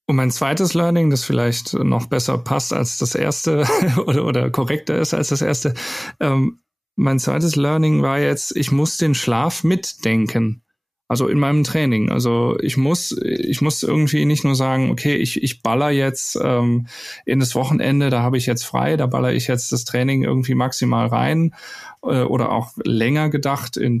Und mein zweites Learning, das vielleicht noch besser passt als das erste oder, oder korrekter ist als das erste, ähm, mein zweites Learning war jetzt, ich muss den Schlaf mitdenken. Also in meinem Training. Also ich muss, ich muss irgendwie nicht nur sagen, okay, ich, ich baller jetzt ähm, in das Wochenende, da habe ich jetzt frei, da baller ich jetzt das Training irgendwie maximal rein äh, oder auch länger gedacht in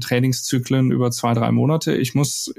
Trainingszyklen über zwei, drei Monate. Ich muss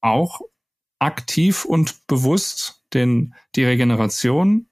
auch aktiv und bewusst den, die Regeneration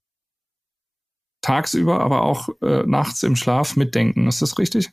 tagsüber, aber auch äh, nachts im Schlaf mitdenken. Ist das richtig?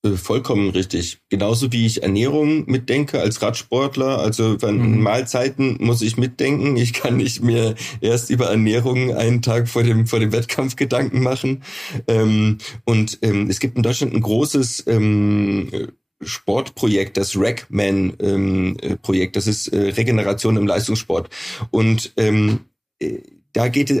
Äh, vollkommen richtig. Genauso wie ich Ernährung mitdenke als Radsportler. Also bei mhm. Mahlzeiten muss ich mitdenken. Ich kann nicht mehr erst über Ernährung einen Tag vor dem, vor dem Wettkampf Gedanken machen. Ähm, und ähm, es gibt in Deutschland ein großes ähm, Sportprojekt, das RECMAN-Projekt, ähm, das ist äh, Regeneration im Leistungssport. Und ähm, äh, da geht es,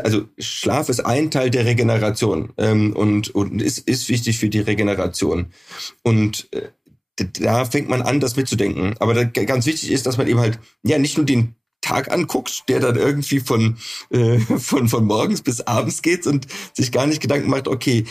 also Schlaf ist ein Teil der Regeneration ähm, und, und ist, ist wichtig für die Regeneration. Und äh, da fängt man an, das mitzudenken. Aber da, ganz wichtig ist, dass man eben halt ja nicht nur den Tag anguckt, der dann irgendwie von, äh, von, von morgens bis abends geht und sich gar nicht Gedanken macht, okay,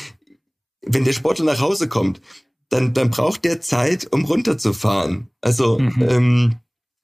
wenn der Sportler nach Hause kommt, dann, dann braucht der Zeit, um runterzufahren. Also mhm. ähm,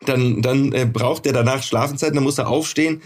dann, dann äh, braucht er danach Schlafenszeit, dann muss er aufstehen.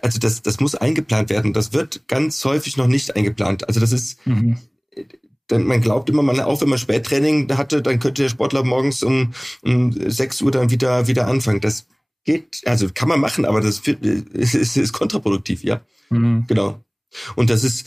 Also das, das muss eingeplant werden. Das wird ganz häufig noch nicht eingeplant. Also das ist, mhm. dann, man glaubt immer, man, auch wenn man Spättraining hatte, dann könnte der Sportler morgens um, um 6 Uhr dann wieder, wieder anfangen. Das geht, also kann man machen, aber das ist, ist kontraproduktiv, ja. Mhm. Genau. Und das ist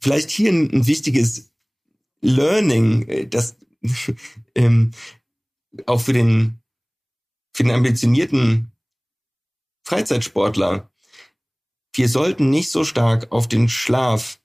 vielleicht hier ein, ein wichtiges Learning, äh, das ähm, auch für den, für den ambitionierten Freizeitsportler, wir sollten nicht so stark auf den Schlaf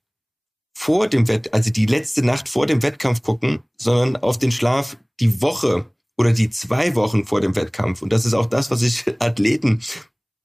vor dem Wett, also die letzte Nacht vor dem Wettkampf gucken, sondern auf den Schlaf die Woche oder die zwei Wochen vor dem Wettkampf. Und das ist auch das, was ich Athleten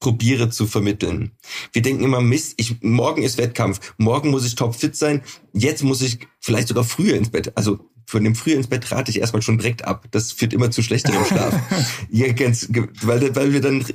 probiere zu vermitteln. Wir denken immer, Mist, ich, morgen ist Wettkampf, morgen muss ich topfit sein, jetzt muss ich vielleicht sogar früher ins Bett. Also von dem früher ins Bett rate ich erstmal schon direkt ab. Das führt immer zu schlechterem Schlaf. ja, ganz, weil, weil wir dann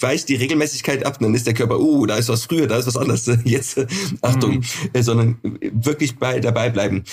weicht die Regelmäßigkeit ab, dann ist der Körper, oh, da ist was früher, da ist was anderes. Jetzt, Achtung, mhm. Äh, sondern wirklich bei, dabei bleiben.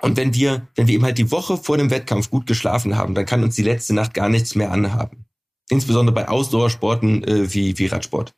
Und wenn wir, wenn wir eben halt die Woche vor dem Wettkampf gut geschlafen haben, dann kann uns die letzte Nacht gar nichts mehr anhaben. Insbesondere bei Ausdauersporten äh, wie, wie Radsport.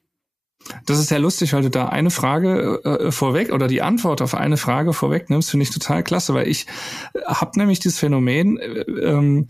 Das ist sehr lustig, weil du da eine Frage äh, vorweg oder die Antwort auf eine Frage vorweg nimmst, finde ich total klasse, weil ich äh, habe nämlich dieses Phänomen, äh, ähm,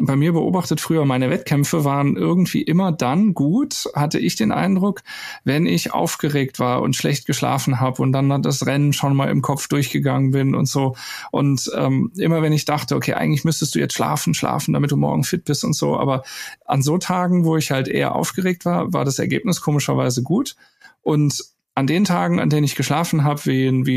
bei mir beobachtet früher, meine Wettkämpfe waren irgendwie immer dann gut, hatte ich den Eindruck, wenn ich aufgeregt war und schlecht geschlafen habe und dann das Rennen schon mal im Kopf durchgegangen bin und so. Und ähm, immer wenn ich dachte, okay, eigentlich müsstest du jetzt schlafen, schlafen, damit du morgen fit bist und so. Aber an so Tagen, wo ich halt eher aufgeregt war, war das Ergebnis komischerweise gut. Und an den Tagen, an denen ich geschlafen habe, wie ein, wie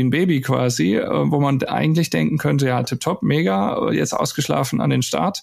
ein Baby quasi, äh, wo man eigentlich denken könnte, ja, tipptopp, mega, jetzt ausgeschlafen an den Start,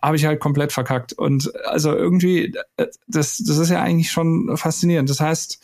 habe ich halt komplett verkackt. Und also irgendwie, äh, das, das ist ja eigentlich schon faszinierend. Das heißt,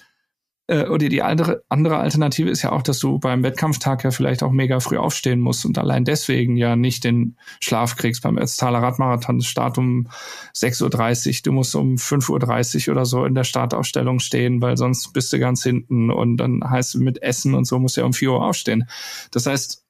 äh, oder die andere, andere Alternative ist ja auch, dass du beim Wettkampftag ja vielleicht auch mega früh aufstehen musst und allein deswegen ja nicht den Schlaf kriegst. Beim Ötztaler Radmarathon Start um 6.30 Uhr, du musst um 5.30 Uhr oder so in der Startaufstellung stehen, weil sonst bist du ganz hinten und dann heißt es mit Essen und so musst du ja um 4 Uhr aufstehen. Das heißt,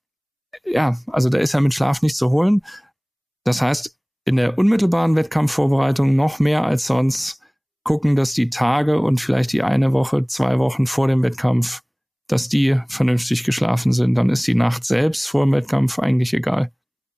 ja, also da ist ja mit Schlaf nicht zu holen. Das heißt, in der unmittelbaren Wettkampfvorbereitung noch mehr als sonst gucken, dass die Tage und vielleicht die eine Woche, zwei Wochen vor dem Wettkampf, dass die vernünftig geschlafen sind. Dann ist die Nacht selbst vor dem Wettkampf eigentlich egal.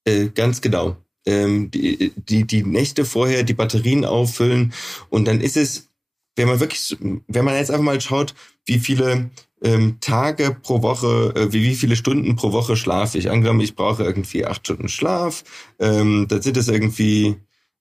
Äh, ganz genau. Ähm, die, die, die Nächte vorher die Batterien auffüllen und dann ist es, wenn man wirklich, wenn man jetzt einfach mal schaut, wie viele ähm, Tage pro Woche, äh, wie, wie viele Stunden pro Woche schlafe ich. Angenommen, ich brauche irgendwie acht Stunden Schlaf, ähm, dann sind es irgendwie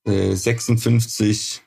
äh, 56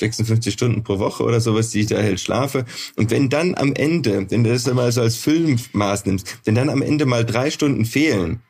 56 Stunden pro Woche oder sowas, die ich da halt schlafe. Und wenn dann am Ende, wenn du das mal so als Filmmaß nimmst, wenn dann am Ende mal drei Stunden fehlen,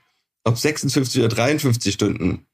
ob 56 oder 53 Stunden,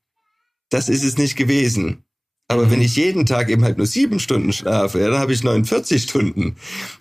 das ist es nicht gewesen. Aber mhm. wenn ich jeden Tag eben halt nur sieben Stunden schlafe, ja, dann habe ich 49 Stunden.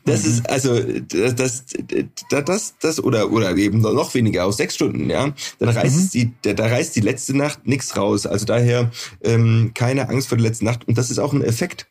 Das mhm. ist also das, das, das, das oder oder eben noch weniger, auch sechs Stunden, ja. Dann reißt mhm. die, da, reißt die letzte Nacht nichts raus. Also daher ähm, keine Angst vor der letzten Nacht. Und das ist auch ein Effekt,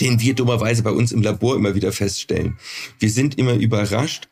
den wir dummerweise bei uns im Labor immer wieder feststellen. Wir sind immer überrascht,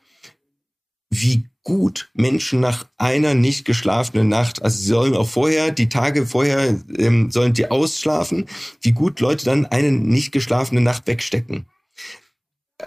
wie gut Menschen nach einer nicht geschlafenen Nacht, also sie sollen auch vorher, die Tage vorher ähm, sollen die ausschlafen, wie gut Leute dann eine nicht geschlafene Nacht wegstecken.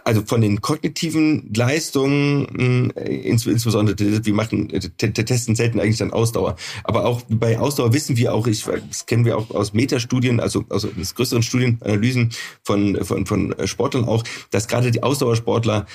Also von den kognitiven Leistungen, äh, ins, insbesondere, wir machen, testen selten eigentlich dann Ausdauer. Aber auch bei Ausdauer wissen wir auch, ich, das kennen wir auch aus Metastudien, also aus größeren Studienanalysen von, von, von Sportlern auch, dass gerade die Ausdauersportler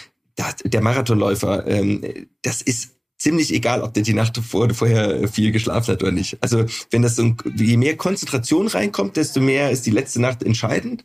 der Marathonläufer, ähm, das ist ziemlich egal, ob der die Nacht vor, vorher viel geschlafen hat oder nicht. Also wenn das so, je mehr Konzentration reinkommt, desto mehr ist die letzte Nacht entscheidend.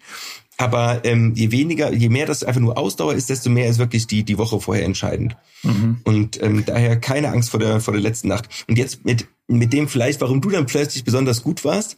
Aber ähm, je weniger, je mehr das einfach nur Ausdauer ist, desto mehr ist wirklich die die Woche vorher entscheidend. Mhm. Und ähm, daher keine Angst vor der vor der letzten Nacht. Und jetzt mit mit dem vielleicht, warum du dann plötzlich besonders gut warst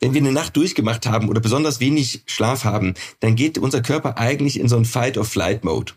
wenn wir eine Nacht durchgemacht haben oder besonders wenig Schlaf haben, dann geht unser Körper eigentlich in so einen Fight-or-Flight-Mode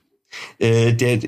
äh, der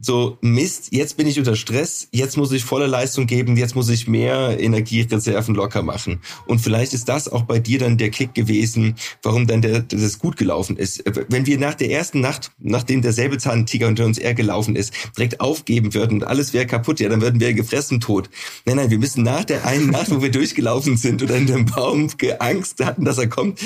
so Mist, jetzt bin ich unter Stress, jetzt muss ich volle Leistung geben, jetzt muss ich mehr Energiereserven locker machen. Und vielleicht ist das auch bei dir dann der Kick gewesen, warum dann der, das gut gelaufen ist. Wenn wir nach der ersten Nacht, nachdem der Säbelzahntiger unter uns eher gelaufen ist, direkt aufgeben würden und alles wäre kaputt, ja, dann würden wir gefressen tot. Nein, nein, wir müssen nach der einen Nacht, wo wir durchgelaufen sind oder in dem Baum Angst hatten, dass er kommt,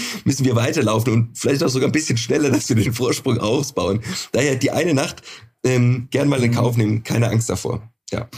müssen wir weiterlaufen und vielleicht auch sogar ein bisschen schneller, dass wir den Vorsprung ausbauen. Daher die eine Nacht ähm, gern mal in mhm. Kauf nehmen, keine Angst davor. Ja.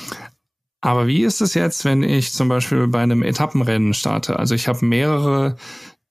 Aber wie ist es jetzt, wenn ich zum Beispiel bei einem Etappenrennen starte? Also ich habe mehrere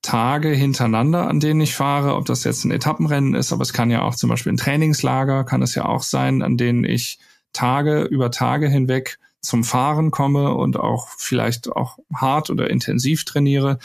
Tage hintereinander, an denen ich fahre, ob das jetzt ein Etappenrennen ist, aber es kann ja auch zum Beispiel ein Trainingslager, kann es ja auch sein, an denen ich Tage über Tage hinweg zum Fahren komme und auch vielleicht auch hart oder intensiv trainiere.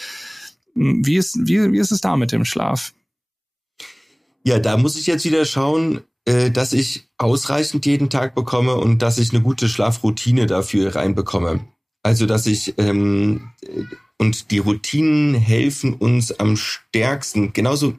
Wie ist, wie, wie ist es da mit dem Schlaf? Ja, da muss ich jetzt wieder schauen, äh, dass ich ausreichend jeden Tag bekomme und dass ich eine gute Schlafroutine dafür reinbekomme. Also dass ich ähm, und die Routinen helfen uns am stärksten. Genauso,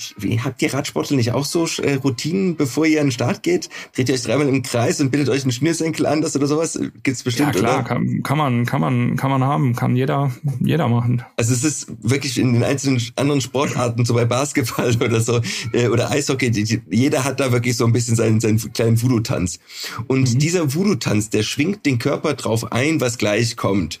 wie, habt ihr Radsportler nicht auch so äh, Routinen, bevor ihr an den Start geht? Dreht ihr euch dreimal im Kreis und bildet euch einen Schnürsenkel anders oder sowas? Gibt's bestimmt, ja, klar, oder? Kann, kann man, kann man, kann man haben, kann jeder, jeder machen. Also es ist wirklich in den einzelnen anderen Sportarten, so bei Basketball oder so, äh, oder Eishockey, die, jeder hat da wirklich so ein bisschen seinen, seinen kleinen Voodoo-Tanz. Und mhm. dieser Voodoo-Tanz, der schwingt den Körper drauf ein, was gleich kommt.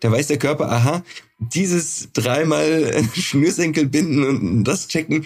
Da weiß der Körper, aha, dieses dreimal Schnürsenkel binden und das checken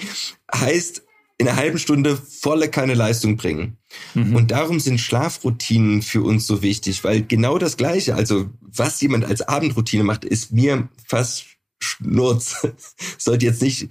heißt in einer halben Stunde volle keine Leistung bringen. Mhm. Und darum sind Schlafroutinen für uns so wichtig, weil genau das Gleiche, also was jemand als Abendroutine macht, ist mir fast Schnurz. Sollte jetzt nicht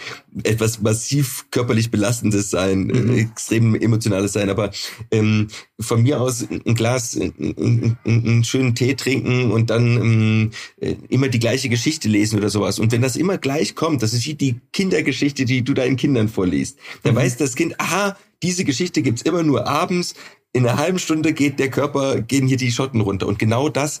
etwas massiv körperlich belastendes sein, mhm. äh, extrem emotionales sein, aber ähm, von mir aus ein Glas, einen, einen schönen Tee trinken und dann ähm, äh, immer die gleiche Geschichte lesen oder sowas. Und wenn das immer gleich kommt, das ist wie die Kindergeschichte, die du deinen Kindern vorliest, dann mhm. weiß das Kind, aha, diese Geschichte gibt's immer nur abends. In einer halben Stunde geht der Körper, gehen hier die Schotten runter. Und genau das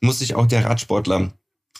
muss sich auch der Radsportler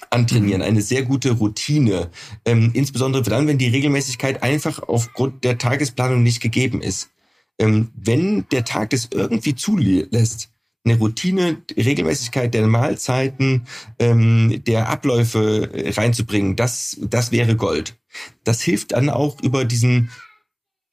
antrainieren, eine sehr gute Routine. Ähm, insbesondere dann, wenn die Regelmäßigkeit einfach aufgrund der Tagesplanung nicht gegeben ist. Ähm, wenn der Tag das irgendwie zulässt, eine Routine, Regelmäßigkeit der Mahlzeiten, ähm, der Abläufe reinzubringen, das, das wäre Gold. Das hilft dann auch über diesen,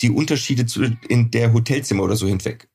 die Unterschiede zu, in der Hotelzimmer oder so hinweg.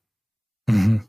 Mhm.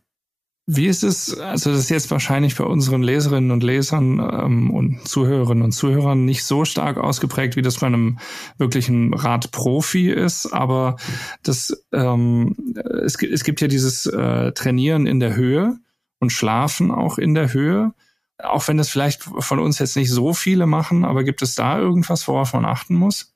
Wie ist es, also das ist jetzt wahrscheinlich bei unseren Leserinnen und Lesern ähm, und Zuhörerinnen und Zuhörern nicht so stark ausgeprägt, wie das bei einem wirklichen Radprofi ist, aber das, ähm, es, es gibt ja dieses äh, Trainieren in der Höhe und Schlafen auch in der Höhe. Auch wenn das vielleicht von uns jetzt nicht so viele machen, aber gibt es da irgendwas, worauf man achten muss?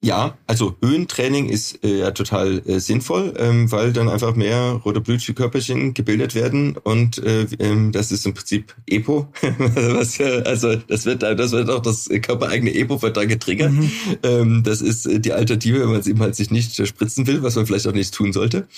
Ja, also Höhentraining ist äh, ja total äh, sinnvoll, ähm, weil dann einfach mehr rote Blütkörperchen gebildet werden und äh, ähm, das ist im Prinzip EPO. Was ja, also das wird das wird auch das körpereigene EPO wird da getriggert. Mhm. Ähm, das ist äh, die Alternative, wenn man es eben halt sich nicht spritzen will, was man vielleicht auch nicht tun sollte.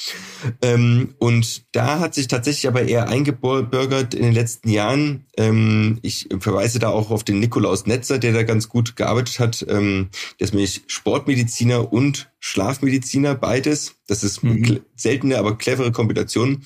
Ähm, und da hat sich tatsächlich aber eher eingebürgert in den letzten Jahren. Ähm, ich verweise da auch auf den Nikolaus Netzer, der da ganz gut gearbeitet hat. Ähm, der ist nämlich Sport Sportmediziner und Schlafmediziner, beides. Das ist mhm. seltene, aber clevere Kombination.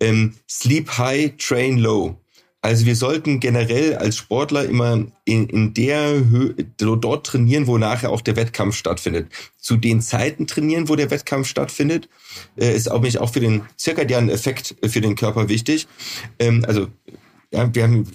Ähm, Sleep High, Train Low. Also wir sollten generell als Sportler immer in, in der Höhe, dort trainieren, wo nachher auch der Wettkampf stattfindet. Zu den Zeiten trainieren, wo der Wettkampf stattfindet, äh, ist auch, auch für den zirkadianen Effekt für den Körper wichtig. Ähm, also ja, wir haben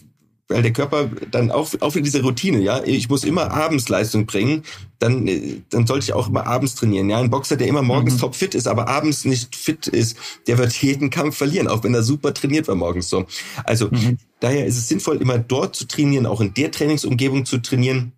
weil der Körper dann auch, auch für diese Routine, ja, ich muss immer abends Leistung bringen, dann, dann sollte ich auch immer abends trainieren. Ja, ein Boxer, der immer morgens mhm. top fit ist, aber abends nicht fit ist, der wird jeden Kampf verlieren, auch wenn er super trainiert war morgens so. Also mhm. daher ist es sinnvoll, immer dort zu trainieren, auch in der Trainingsumgebung zu trainieren,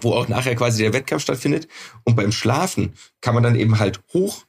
wo auch nachher quasi der Wettkampf stattfindet. Und beim Schlafen kann man dann eben halt hoch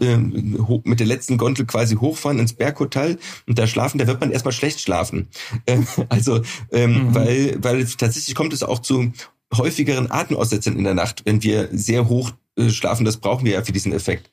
ähm, mit der letzten Gondel quasi hochfahren ins Berghotel und da schlafen, da wird man erstmal schlecht schlafen. Ähm, also, ähm, mhm. weil, weil tatsächlich kommt es auch zu häufigeren Atemaussetzern in der Nacht, wenn wir sehr hoch äh, schlafen. Das brauchen wir ja für diesen Effekt.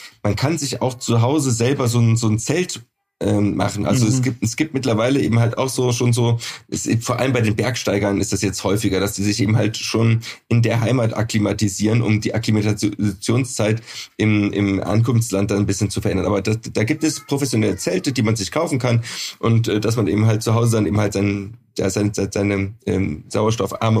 Man kann sich auch zu Hause selber so ein, so ein Zelt ähm, machen. Also mhm. es gibt es gibt mittlerweile eben halt auch so schon so, es, vor allem bei den Bergsteigern ist das jetzt häufiger, dass die sich eben halt schon in der Heimat akklimatisieren, um die Akklimatationszeit im, im Ankunftsland dann ein bisschen zu verändern. Aber das, da gibt es professionelle Zelte, die man sich kaufen kann und äh, dass man eben halt zu Hause dann eben halt sein, ja, seine, seine ähm, sauerstoffarme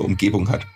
Umgebung hat.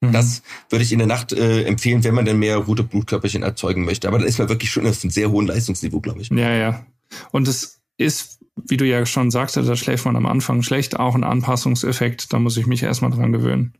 Mhm. Das würde ich in der Nacht äh, empfehlen, wenn man dann mehr rote Blutkörperchen erzeugen möchte. Aber dann ist man wirklich schon auf einem sehr hohen Leistungsniveau, glaube ich. Ja, ja. Und es ist, wie du ja schon sagtest, da schläft man am Anfang schlecht, auch ein Anpassungseffekt. Da muss ich mich erstmal dran gewöhnen.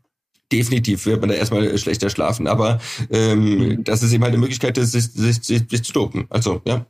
Definitiv wird man da erstmal schlechter schlafen, aber ähm, mhm. das ist eben halt eine Möglichkeit, sich, sich, sich, sich zu dopen. Also, ja.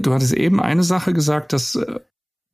Du hattest eben eine Sache gesagt, dass äh,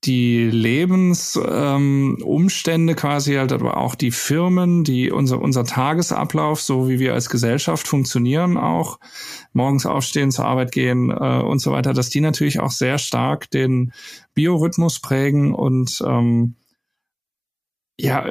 die Lebensumstände ähm, quasi halt, aber auch die Firmen, die unser, unser Tagesablauf, so wie wir als Gesellschaft funktionieren, auch morgens aufstehen, zur Arbeit gehen äh, und so weiter, dass die natürlich auch sehr stark den Biorhythmus prägen und ähm, ja,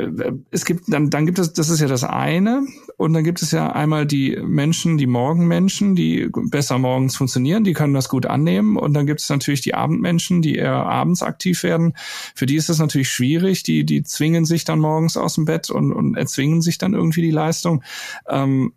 es gibt, dann, dann gibt es, das ist ja das eine. Und dann gibt es ja einmal die Menschen, die Morgenmenschen, die besser morgens funktionieren, die können das gut annehmen. Und dann gibt es natürlich die Abendmenschen, die eher abends aktiv werden. Für die ist das natürlich schwierig. Die, die zwingen sich dann morgens aus dem Bett und, und erzwingen sich dann irgendwie die Leistung. Ähm,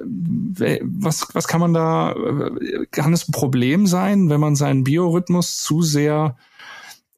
was, was kann man da, kann es ein Problem sein, wenn man seinen Biorhythmus zu sehr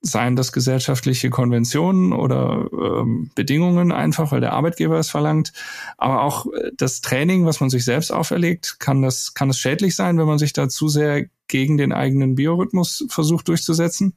seien das gesellschaftliche Konventionen oder ähm, Bedingungen einfach, weil der Arbeitgeber es verlangt. Aber auch äh, das Training, was man sich selbst auferlegt, kann das, kann es schädlich sein, wenn man sich da zu sehr gegen den eigenen Biorhythmus versucht durchzusetzen?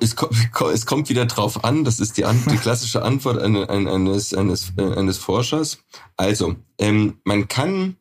Es, es kommt wieder drauf an, das ist die, die klassische Antwort eines, eines, äh, eines Forschers. Also, ähm, man kann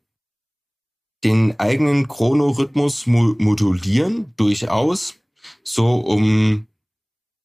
den eigenen Chronorhythmus modulieren, durchaus. So um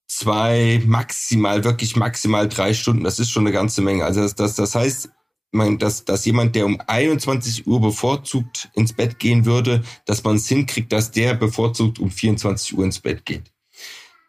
zwei, maximal, wirklich maximal drei Stunden. Das ist schon eine ganze Menge. Also das, das, das heißt, mein, dass, dass jemand, der um 21 Uhr bevorzugt ins Bett gehen würde, dass man es hinkriegt, dass der bevorzugt um 24 Uhr ins Bett geht.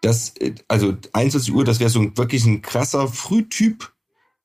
Das, also 21 Uhr, das wäre so ein, wirklich ein krasser Frühtyp.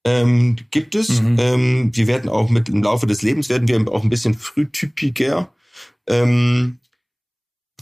Ähm, gibt es. Mhm. Ähm, wir werden auch mit im Laufe des Lebens werden wir auch ein bisschen frühtypiger. Ähm,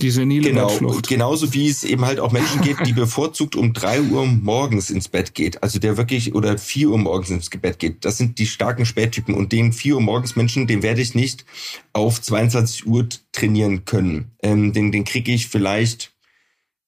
die senile genau, Bettflucht. Genauso wie es eben halt auch Menschen gibt, die bevorzugt um drei Uhr morgens ins Bett geht. Also der wirklich oder vier Uhr morgens ins Bett geht. Das sind die starken Spättypen. Und den vier Uhr morgens Menschen, den werde ich nicht auf 22 Uhr trainieren können. Ähm, den den kriege ich vielleicht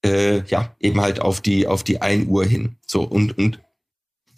äh, ja eben halt auf die auf die 1 Uhr hin. So und und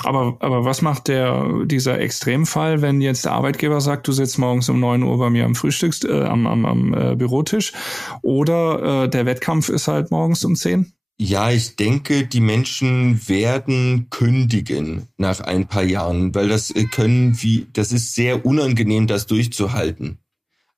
aber, aber was macht der, dieser Extremfall, wenn jetzt der Arbeitgeber sagt, du sitzt morgens um neun Uhr bei mir am Frühstücks, äh, am, am, am äh, Bürotisch oder äh, der Wettkampf ist halt morgens um zehn? Ja, ich denke, die Menschen werden kündigen nach ein paar Jahren, weil das äh, können wie, das ist sehr unangenehm, das durchzuhalten.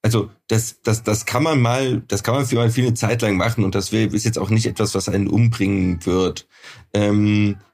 Also das, das, das kann man mal, das kann man für mal viele Zeit lang machen und das ist jetzt auch nicht etwas, was einen umbringen wird. Ähm, äh,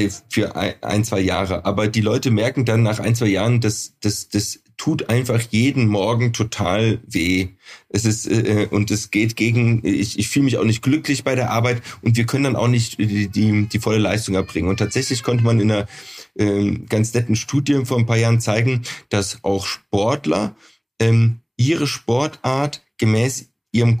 für ein, zwei Jahre. Aber die Leute merken dann nach ein, zwei Jahren, dass das, das tut einfach jeden Morgen total weh. Es ist äh, und es geht gegen. Ich, ich fühle mich auch nicht glücklich bei der Arbeit und wir können dann auch nicht die, die, die volle Leistung erbringen. Und tatsächlich konnte man in einer äh, ganz netten Studie vor ein paar Jahren zeigen, dass auch Sportler ähm, ihre Sportart gemäß ihrem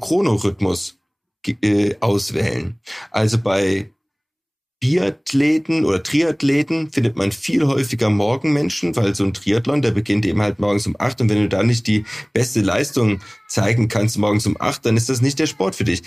Chronorhythmus äh, auswählen. Also bei Biathleten oder Triathleten findet man viel häufiger Morgenmenschen, weil so ein Triathlon, der beginnt eben halt morgens um acht und wenn du da nicht die beste Leistung zeigen kannst morgens um acht, dann ist das nicht der Sport für dich.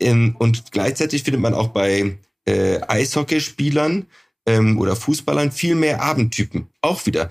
Ähm, und gleichzeitig findet man auch bei äh, Eishockeyspielern ähm, oder Fußballern viel mehr Abendtypen. Auch wieder.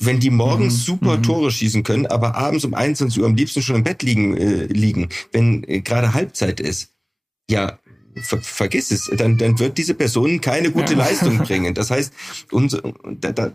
Wenn die morgens mhm. super mhm. Tore schießen können, aber abends um 21 Uhr am liebsten schon im Bett liegen, äh, liegen wenn äh, gerade Halbzeit ist, ja, ver vergiss es, dann, dann wird diese Person keine gute ja. Leistung bringen. Das heißt, unser, da, da,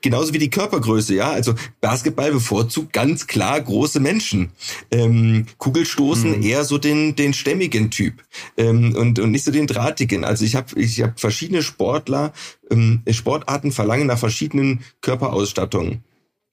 genauso wie die Körpergröße, ja. Also Basketball bevorzugt ganz klar große Menschen. Ähm, Kugelstoßen mhm. eher so den den stämmigen Typ ähm, und und nicht so den drahtigen. Also ich habe ich habe verschiedene Sportler, ähm, Sportarten verlangen nach verschiedenen Körperausstattungen.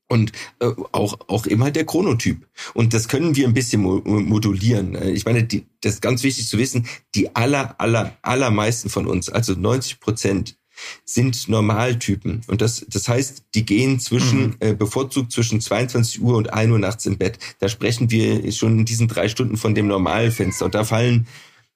Und äh, auch, auch immer der Chronotyp. Und das können wir ein bisschen modulieren. Äh, ich meine, die, das ist ganz wichtig zu wissen, die aller, aller, allermeisten von uns, also 90 Prozent, sind Normaltypen. Und das, das heißt, die gehen zwischen, mhm. äh, bevorzugt zwischen 22 Uhr und 1 Uhr nachts im Bett. Da sprechen wir schon in diesen drei Stunden von dem Normalfenster. Und da fallen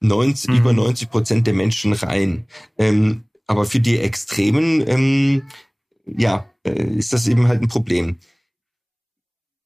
90, mhm. über 90 Prozent der Menschen rein. Ähm, aber für die Extremen, ähm, ja, äh, ist das eben halt ein Problem.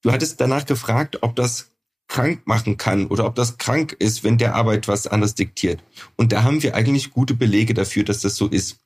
Du hattest danach gefragt, ob das krank machen kann oder ob das krank ist, wenn der Arbeit was anderes diktiert. Und da haben wir eigentlich gute Belege dafür, dass das so ist.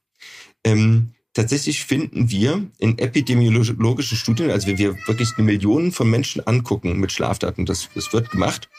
Ähm, tatsächlich finden wir in epidemiologischen Studien, also wenn wir wirklich eine Million von Menschen angucken mit Schlafdaten, das, das wird gemacht,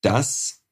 dass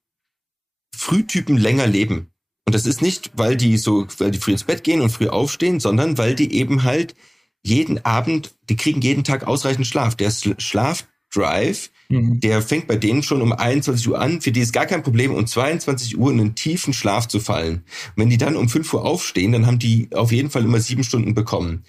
Frühtypen länger leben. Und das ist nicht, weil die so, weil die früh ins Bett gehen und früh aufstehen, sondern weil die eben halt jeden Abend, die kriegen jeden Tag ausreichend Schlaf. Der Schlafdrive, mhm. der fängt bei denen schon um 21 Uhr an. Für die ist gar kein Problem, um 22 Uhr in einen tiefen Schlaf zu fallen. Und wenn die dann um 5 Uhr aufstehen, dann haben die auf jeden Fall immer sieben Stunden bekommen.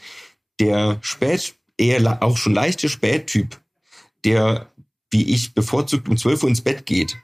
Der spät, eher auch schon leichte Spättyp, der, wie ich, bevorzugt um 12 Uhr ins Bett geht,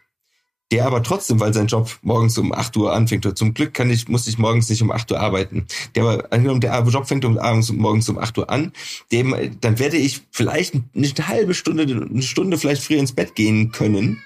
der aber trotzdem, weil sein Job morgens um 8 Uhr anfängt, oder zum Glück kann ich, muss ich morgens nicht um 8 Uhr arbeiten. Der aber, angenommen, der Job fängt um abends, morgens um 8 Uhr an, dem, dann werde ich vielleicht eine halbe Stunde, eine Stunde vielleicht früher ins Bett gehen können.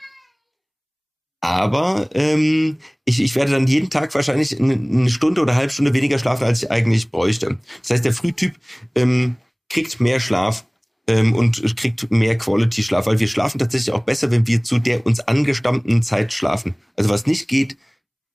Aber ähm, ich, ich werde dann jeden Tag wahrscheinlich eine Stunde oder eine halbe Stunde weniger schlafen, als ich eigentlich bräuchte. Das heißt, der Frühtyp ähm, kriegt mehr Schlaf ähm, und kriegt mehr Quality-Schlaf, weil wir schlafen tatsächlich auch besser, wenn wir zu der uns angestammten Zeit schlafen. Also was nicht geht,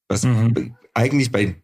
was mhm. eigentlich bei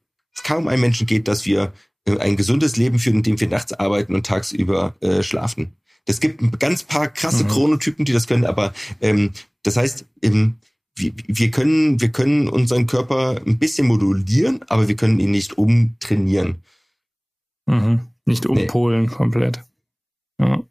kaum einem Menschen geht, dass wir äh, ein gesundes Leben führen, indem wir nachts arbeiten und tagsüber äh, schlafen. Das gibt ganz paar krasse mhm. Chronotypen, die das können, aber ähm, das heißt, ähm, wir, wir, können, wir können unseren Körper ein bisschen modulieren, aber wir können ihn nicht umtrainieren. Mhm. Nicht umpolen nee. komplett. Ja.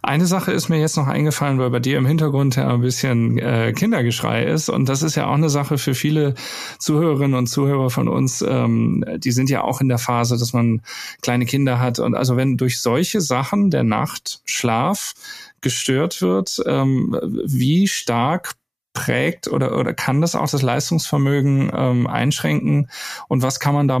Eine Sache ist mir jetzt noch eingefallen, weil bei dir im Hintergrund ja ein bisschen äh, Kindergeschrei ist. Und das ist ja auch eine Sache für viele Zuhörerinnen und Zuhörer von uns. Ähm, die sind ja auch in der Phase, dass man kleine Kinder hat. Und also wenn durch solche Sachen der Nachtschlaf gestört wird, ähm, wie stark prägt oder, oder kann das auch das Leistungsvermögen ähm, einschränken? Und was kann man da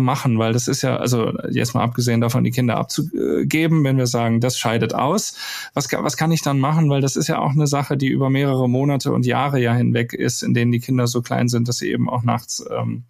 machen? Weil das ist ja, also jetzt mal abgesehen davon, die Kinder abzugeben, wenn wir sagen, das scheidet aus, was, was kann ich dann machen? Weil das ist ja auch eine Sache, die über mehrere Monate und Jahre ja hinweg ist, in denen die Kinder so klein sind, dass sie eben auch nachts ähm,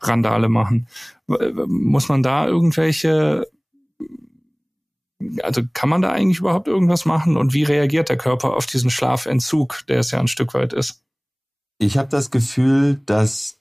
Randale machen. Muss man da irgendwelche also kann man da eigentlich überhaupt irgendwas machen und wie reagiert der Körper auf diesen Schlafentzug, der es ja ein Stück weit ist? Ich habe das Gefühl, dass,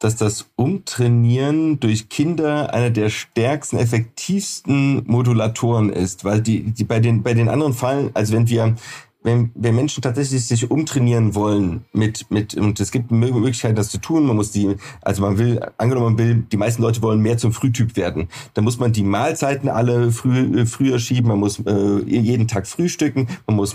dass das Umtrainieren durch Kinder einer der stärksten, effektivsten Modulatoren ist, weil die, die bei den, bei den anderen Fallen, also wenn wir, wenn, wenn Menschen tatsächlich sich umtrainieren wollen mit, mit, und es gibt Möglichkeiten, das zu tun, man muss die, also man will, angenommen man will, die meisten Leute wollen mehr zum Frühtyp werden, dann muss man die Mahlzeiten alle früh, äh, früher schieben, man muss äh, jeden Tag frühstücken, man muss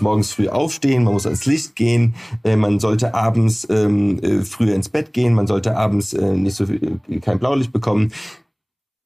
morgens früh aufstehen, man muss ans Licht gehen, äh, man sollte abends ähm, äh, früher ins Bett gehen, man sollte abends äh, nicht so viel, kein Blaulicht bekommen.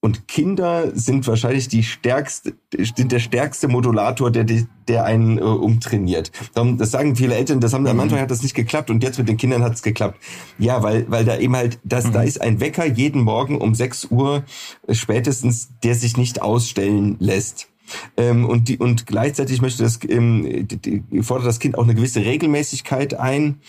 Und Kinder sind wahrscheinlich die stärkste, sind der stärkste Modulator, der, der einen äh, umtrainiert. Das sagen viele Eltern, das haben, am Anfang hat das nicht geklappt und jetzt mit den Kindern hat es geklappt. Ja, weil, weil da eben halt, das, mhm. da ist ein Wecker jeden Morgen um 6 Uhr spätestens, der sich nicht ausstellen lässt. Ähm, und, die, und gleichzeitig möchte das, ähm, die, die, fordert das Kind auch eine gewisse Regelmäßigkeit ein.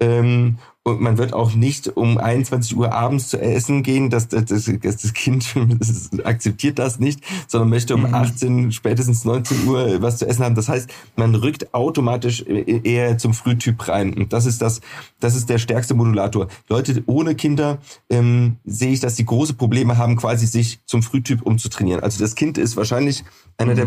Ähm, und man wird auch nicht um 21 Uhr abends zu essen gehen, das, das, das, das Kind das akzeptiert das nicht, sondern möchte um 18, mhm. spätestens 19 Uhr was zu essen haben. Das heißt, man rückt automatisch eher zum Frühtyp rein. Und das ist das, das ist der stärkste Modulator. Leute ohne Kinder ähm, sehe ich, dass sie große Probleme haben, quasi sich zum Frühtyp umzutrainieren. Also das Kind ist wahrscheinlich einer mhm. der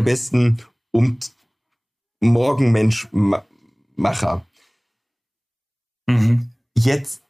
besten um Morgenmenschmacher. Mhm. Jetzt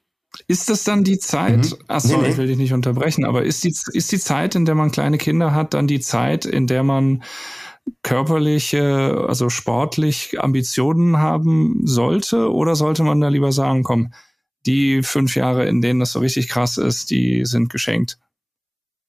ist das dann die Zeit? Mhm. Ach nee, nee. ich will dich nicht unterbrechen, aber ist die, ist die Zeit, in der man kleine Kinder hat, dann die Zeit, in der man körperliche, also sportlich Ambitionen haben sollte? Oder sollte man da lieber sagen, komm, die fünf Jahre, in denen das so richtig krass ist, die sind geschenkt.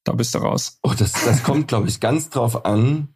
Da bist du raus. Oh, das, das kommt, glaube ich, ganz drauf an,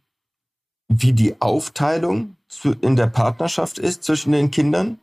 wie die Aufteilung in der Partnerschaft ist zwischen den Kindern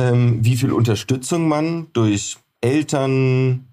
ähm, wie viel Unterstützung man durch Eltern,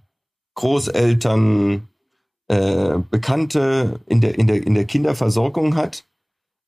Großeltern, äh, Bekannte in der, in, der, in der Kinderversorgung hat,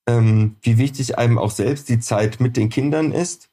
ähm, wie wichtig einem auch selbst die Zeit mit den Kindern ist,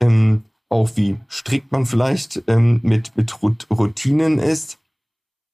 ähm, auch wie strikt man vielleicht ähm, mit, mit Routinen ist.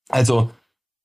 Also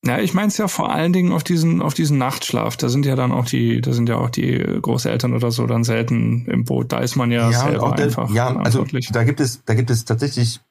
ja, ich meine es ja vor allen Dingen auf diesen, auf diesen Nachtschlaf. Da sind ja dann auch die, da sind ja auch die Großeltern oder so dann selten im Boot. Da ist man ja, ja selber der, einfach. Ja, also da gibt es, da gibt es tatsächlich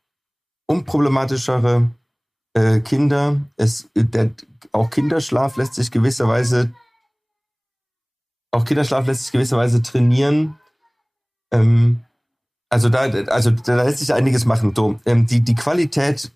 unproblematischere äh, Kinder. Es, der, auch Kinderschlaf lässt sich gewisserweise, auch Kinderschlaf lässt sich gewisserweise trainieren. Ähm, also da, also da lässt sich einiges machen. So, ähm, die, die Qualität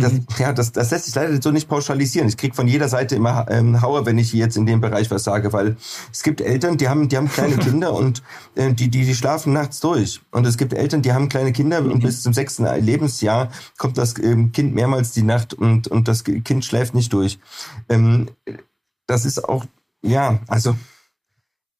das, mhm. ja, das, das lässt sich leider so nicht pauschalisieren. Ich krieg von jeder Seite immer ähm, Hauer, wenn ich jetzt in dem Bereich was sage, weil es gibt Eltern, die haben, die haben kleine Kinder und äh, die, die, die schlafen nachts durch. Und es gibt Eltern, die haben kleine Kinder mhm. und bis zum sechsten Lebensjahr kommt das ähm, Kind mehrmals die Nacht und, und das Kind schläft nicht durch. Ähm, das ist auch, ja, also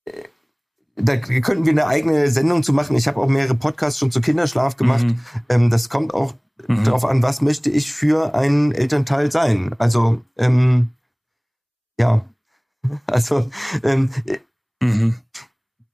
äh, da könnten wir eine eigene Sendung zu machen. Ich habe auch mehrere Podcasts schon zu Kinderschlaf gemacht. Mhm. Ähm, das kommt auch mhm. darauf an, was möchte ich für einen Elternteil sein. Also ähm, ja, also ähm, mhm.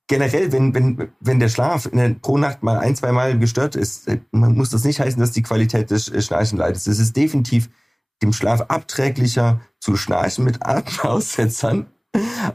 generell, wenn, wenn, wenn der Schlaf der, pro Nacht mal ein, zwei Mal gestört ist, äh, man muss das nicht heißen, dass die Qualität des Schnarchen leidet. Es ist definitiv dem Schlaf abträglicher zu schnarchen mit Atemaussetzern,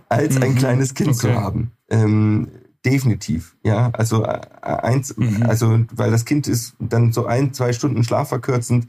als ein mhm. kleines Kind okay. zu haben. Ähm, Definitiv, ja. Also äh, eins, mhm. also weil das Kind ist dann so ein, zwei Stunden schlafverkürzend.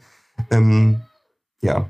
Ähm, ja.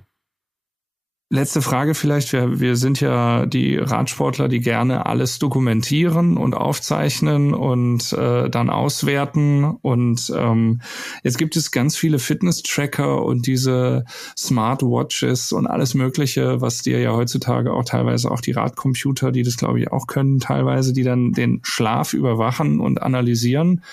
Letzte Frage vielleicht. Wir, wir sind ja die Radsportler, die gerne alles dokumentieren und aufzeichnen und äh, dann auswerten. Und ähm, jetzt gibt es ganz viele Fitness-Tracker und diese Smartwatches und alles Mögliche, was dir ja heutzutage auch teilweise auch die Radcomputer, die das glaube ich auch können, teilweise, die dann den Schlaf überwachen und analysieren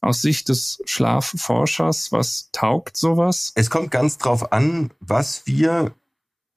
aus Sicht des Schlafforschers, was taugt sowas? Es kommt ganz drauf an, was wir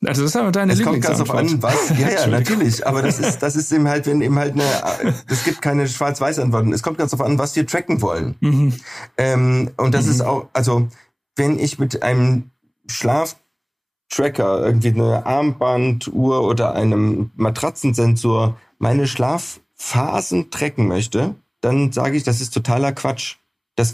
also das ist aber deine Es kommt ganz auf an, was. Ja, ja, natürlich. Aber das ist, das ist eben halt, wenn eben halt eine, es gibt keine Schwarz-Weiß-Antworten. Es kommt ganz auf an, was wir tracken wollen. Mhm. Ähm, und das mhm. ist auch, also, wenn ich mit einem Schlaftracker, irgendwie eine Armbanduhr oder einem Matratzensensor meine Schlafphasen tracken möchte, dann sage ich, das ist totaler Quatsch. Das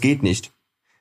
geht nicht.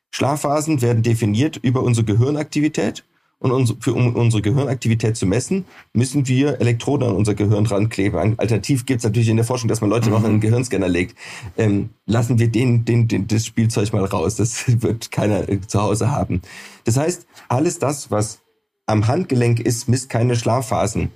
Schlafphasen werden definiert über unsere Gehirnaktivität und uns, für, um unsere Gehirnaktivität zu messen, müssen wir Elektroden an unser Gehirn dran kleben. Alternativ gibt es natürlich in der Forschung, dass man Leute mhm. noch in einen Gehirnscanner legt. Ähm, lassen wir den, den, den, das Spielzeug mal raus. Das wird keiner äh, zu Hause haben. Das heißt, alles das, was am Handgelenk ist, misst keine Schlafphasen.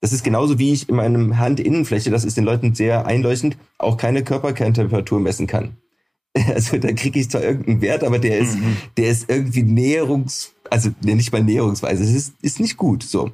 Das ist genauso wie ich in meinem Handinnenfläche, das ist den Leuten sehr einleuchtend, auch keine Körperkerntemperatur messen kann. Also da kriege ich zwar irgendeinen Wert, aber der ist, mhm. der ist irgendwie näherungs, also nicht mal näherungsweise, es ist, ist nicht gut so.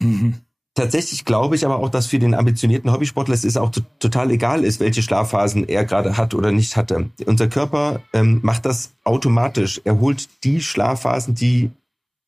Mhm. Tatsächlich glaube ich aber auch, dass für den ambitionierten Hobbysportler es ist auch total egal ist, welche Schlafphasen er gerade hat oder nicht hatte. Unser Körper ähm, macht das automatisch. Er holt die Schlafphasen, die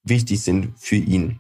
wichtig sind für ihn.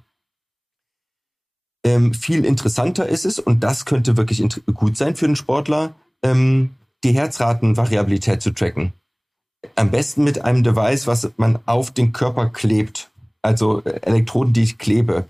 Ähm, viel interessanter ist es, und das könnte wirklich gut sein für einen Sportler, ähm, die Herzratenvariabilität zu tracken. Am besten mit einem Device, was man auf den Körper klebt. Also äh, Elektroden, die ich klebe.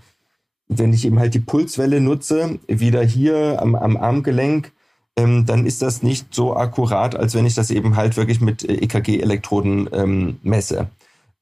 Wenn ich eben halt die Pulswelle nutze, wieder hier am, am Armgelenk, ähm, dann ist das nicht so akkurat, als wenn ich das eben halt wirklich mit äh, EKG-Elektroden ähm, messe.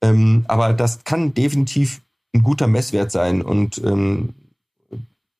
Ähm, aber das kann definitiv ein guter Messwert sein und ähm,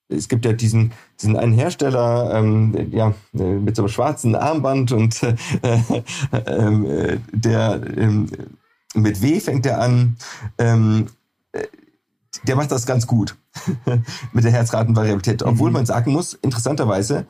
es gibt ja diesen, diesen einen Hersteller, ähm, ja, mit so einem schwarzen Armband und äh, äh, der ähm, mit W fängt er an. Ähm, der macht das ganz gut mit der Herzratenvariabilität. Obwohl mhm. man sagen muss, interessanterweise,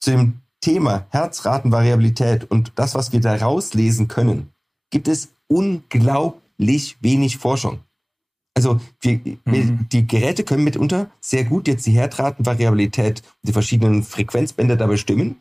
zu dem Thema Herzratenvariabilität und das, was wir da rauslesen können, gibt es unglaublich wenig Forschung. Also wir, mhm. die Geräte können mitunter sehr gut jetzt die Herzratenvariabilität, die verschiedenen Frequenzbänder da bestimmen.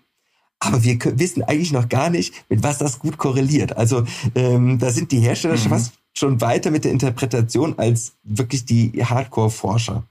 Aber wir wissen eigentlich noch gar nicht, mit was das gut korreliert. Also ähm, da sind die Hersteller mhm. schon fast schon weiter mit der Interpretation als wirklich die Hardcore-Forscher.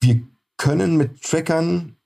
Wir können mit Trackern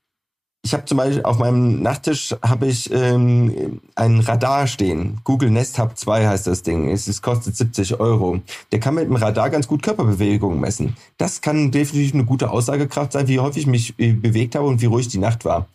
ich habe zum Beispiel auf meinem Nachttisch habe ich ähm, ein Radar stehen. Google Nest Hub 2 heißt das Ding. Es, es kostet 70 Euro. Der kann mit dem Radar ganz gut Körperbewegungen messen. Das kann definitiv eine gute Aussagekraft sein, wie häufig ich mich äh, bewegt habe und wie ruhig die Nacht war.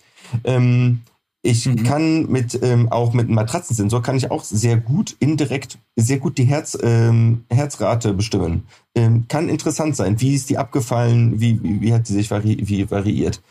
Ähm, ich mhm. kann mit ähm, auch mit einem Matratzensensor kann ich auch sehr gut indirekt sehr gut die Herz ähm, Herzrate bestimmen. Ähm, kann interessant sein. Wie ist die abgefallen? Wie wie, wie hat sie sich vari wie variiert?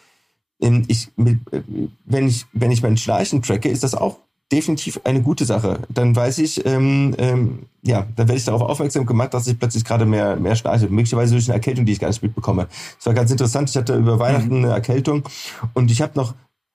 Ich, wenn ich, wenn ich mein Schnarchen tracke, ist das auch definitiv eine gute Sache. Dann weiß ich, ähm, ähm, ja, dann werde ich darauf aufmerksam gemacht, dass ich plötzlich gerade mehr, mehr schnarche. Möglicherweise durch eine Erkältung, die ich gar nicht mitbekomme. Das war ganz interessant. Ich hatte über Weihnachten mhm. eine Erkältung und ich habe noch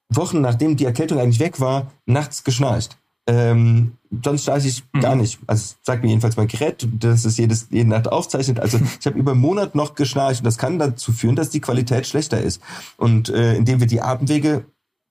Wochen, nachdem die Erkältung eigentlich weg war, nachts geschnarcht. Ähm, sonst weiß ich mhm. gar nicht. Also sagt mir jedenfalls mein Gerät, dass es jedes, jede Nacht aufzeichnet. Also ich habe über einen Monat noch geschnarcht und das kann dazu führen, dass die Qualität schlechter ist. Und äh, indem wir die Atemwege,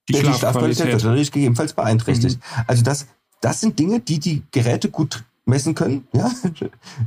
die, die Schlafqualität wird natürlich gegebenenfalls beeinträchtigt. Mhm. Also das, das sind Dinge, die die Geräte gut messen können. Ja?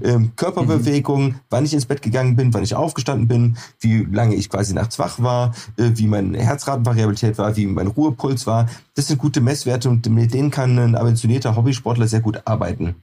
ähm, Körperbewegung, mhm. wann ich ins Bett gegangen bin, wann ich aufgestanden bin, wie lange ich quasi nachts wach war, äh, wie meine Herzratenvariabilität war, wie mein Ruhepuls war. Das sind gute Messwerte und mit denen kann ein ambitionierter Hobbysportler sehr gut arbeiten.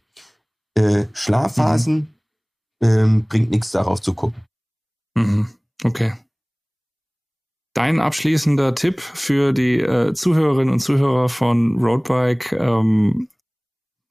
Äh, Schlafphasen mhm. ähm, bringt nichts darauf zu gucken. Mhm. Okay. Dein abschließender Tipp für die äh, Zuhörerinnen und Zuhörer von Roadbike, ähm,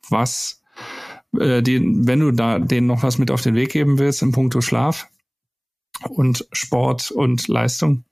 was äh, die, wenn du da denen noch was mit auf den Weg geben willst in puncto Schlaf und Sport und Leistung?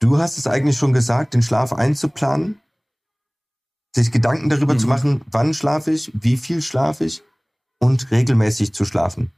Du hast es eigentlich schon gesagt, den Schlaf einzuplanen, sich Gedanken darüber mhm. zu machen, wann schlafe ich, wie viel schlafe ich und regelmäßig zu schlafen.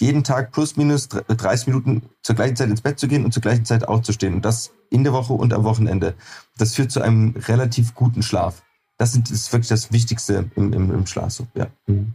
jeden Tag plus minus 30 Minuten zur gleichen Zeit ins Bett zu gehen und zur gleichen Zeit aufzustehen. Und das in der Woche und am Wochenende. Das führt zu einem relativ guten Schlaf. Das ist wirklich das Wichtigste im, im, im Schlaf. Ja. Mhm.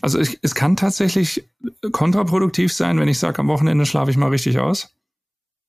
Also ich, es kann tatsächlich kontraproduktiv sein, wenn ich sage, am Wochenende schlafe ich mal richtig aus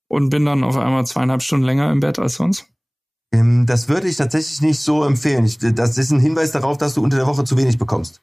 und bin dann auf einmal zweieinhalb Stunden länger im Bett als sonst. Ähm, das würde ich tatsächlich nicht so empfehlen. Ich, das ist ein Hinweis darauf, dass du unter der Woche zu wenig bekommst.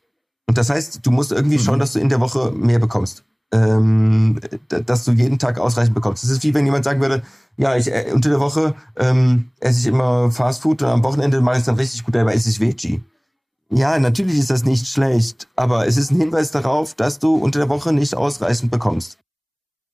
Und das heißt, du musst irgendwie mhm. schauen, dass du in der Woche mehr bekommst. Ähm, dass du jeden Tag ausreichend bekommst. Das ist wie wenn jemand sagen würde, ja, ich äh, unter der Woche ähm, esse ich immer Fast Food und am Wochenende mache ich es dann richtig gut, aber esse ich Veggie. Ja, natürlich ist das nicht schlecht, aber es ist ein Hinweis darauf, dass du unter der Woche nicht ausreichend bekommst.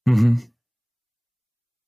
Mhm.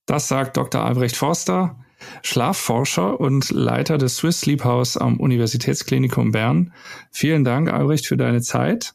Das sagt Dr. Albrecht Forster, Schlafforscher und Leiter des Swiss Sleep House am Universitätsklinikum Bern. Vielen Dank, Albrecht, für deine Zeit.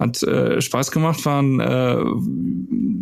Hat äh, Spaß gemacht, waren, äh,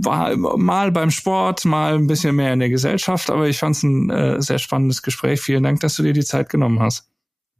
war mal beim Sport, mal ein bisschen mehr in der Gesellschaft, aber ich fand es ein äh, sehr spannendes Gespräch. Vielen Dank, dass du dir die Zeit genommen hast.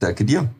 Danke dir.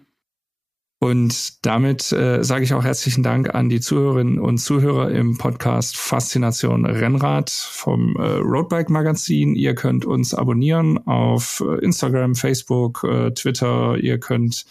Und damit äh, sage ich auch herzlichen Dank an die Zuhörerinnen und Zuhörer im Podcast Faszination Rennrad vom äh, Roadbike Magazin. Ihr könnt uns abonnieren auf äh, Instagram, Facebook, äh, Twitter. Ihr könnt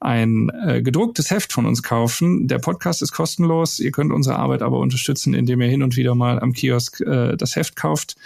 ein äh, gedrucktes Heft von uns kaufen. Der Podcast ist kostenlos. Ihr könnt unsere Arbeit aber unterstützen, indem ihr hin und wieder mal am Kiosk äh, das Heft kauft.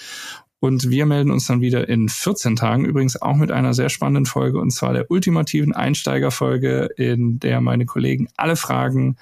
Und wir melden uns dann wieder in 14 Tagen, übrigens auch mit einer sehr spannenden Folge, und zwar der ultimativen Einsteigerfolge, in der meine Kollegen alle Fragen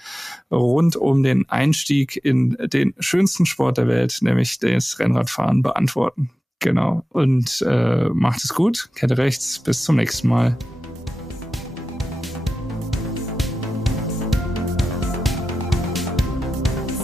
rund um den Einstieg in den schönsten Sport der Welt, nämlich das Rennradfahren, beantworten. Genau. Und äh, macht es gut, Kette rechts, bis zum nächsten Mal.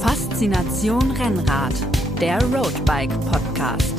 Faszination Rennrad, der Roadbike Podcast.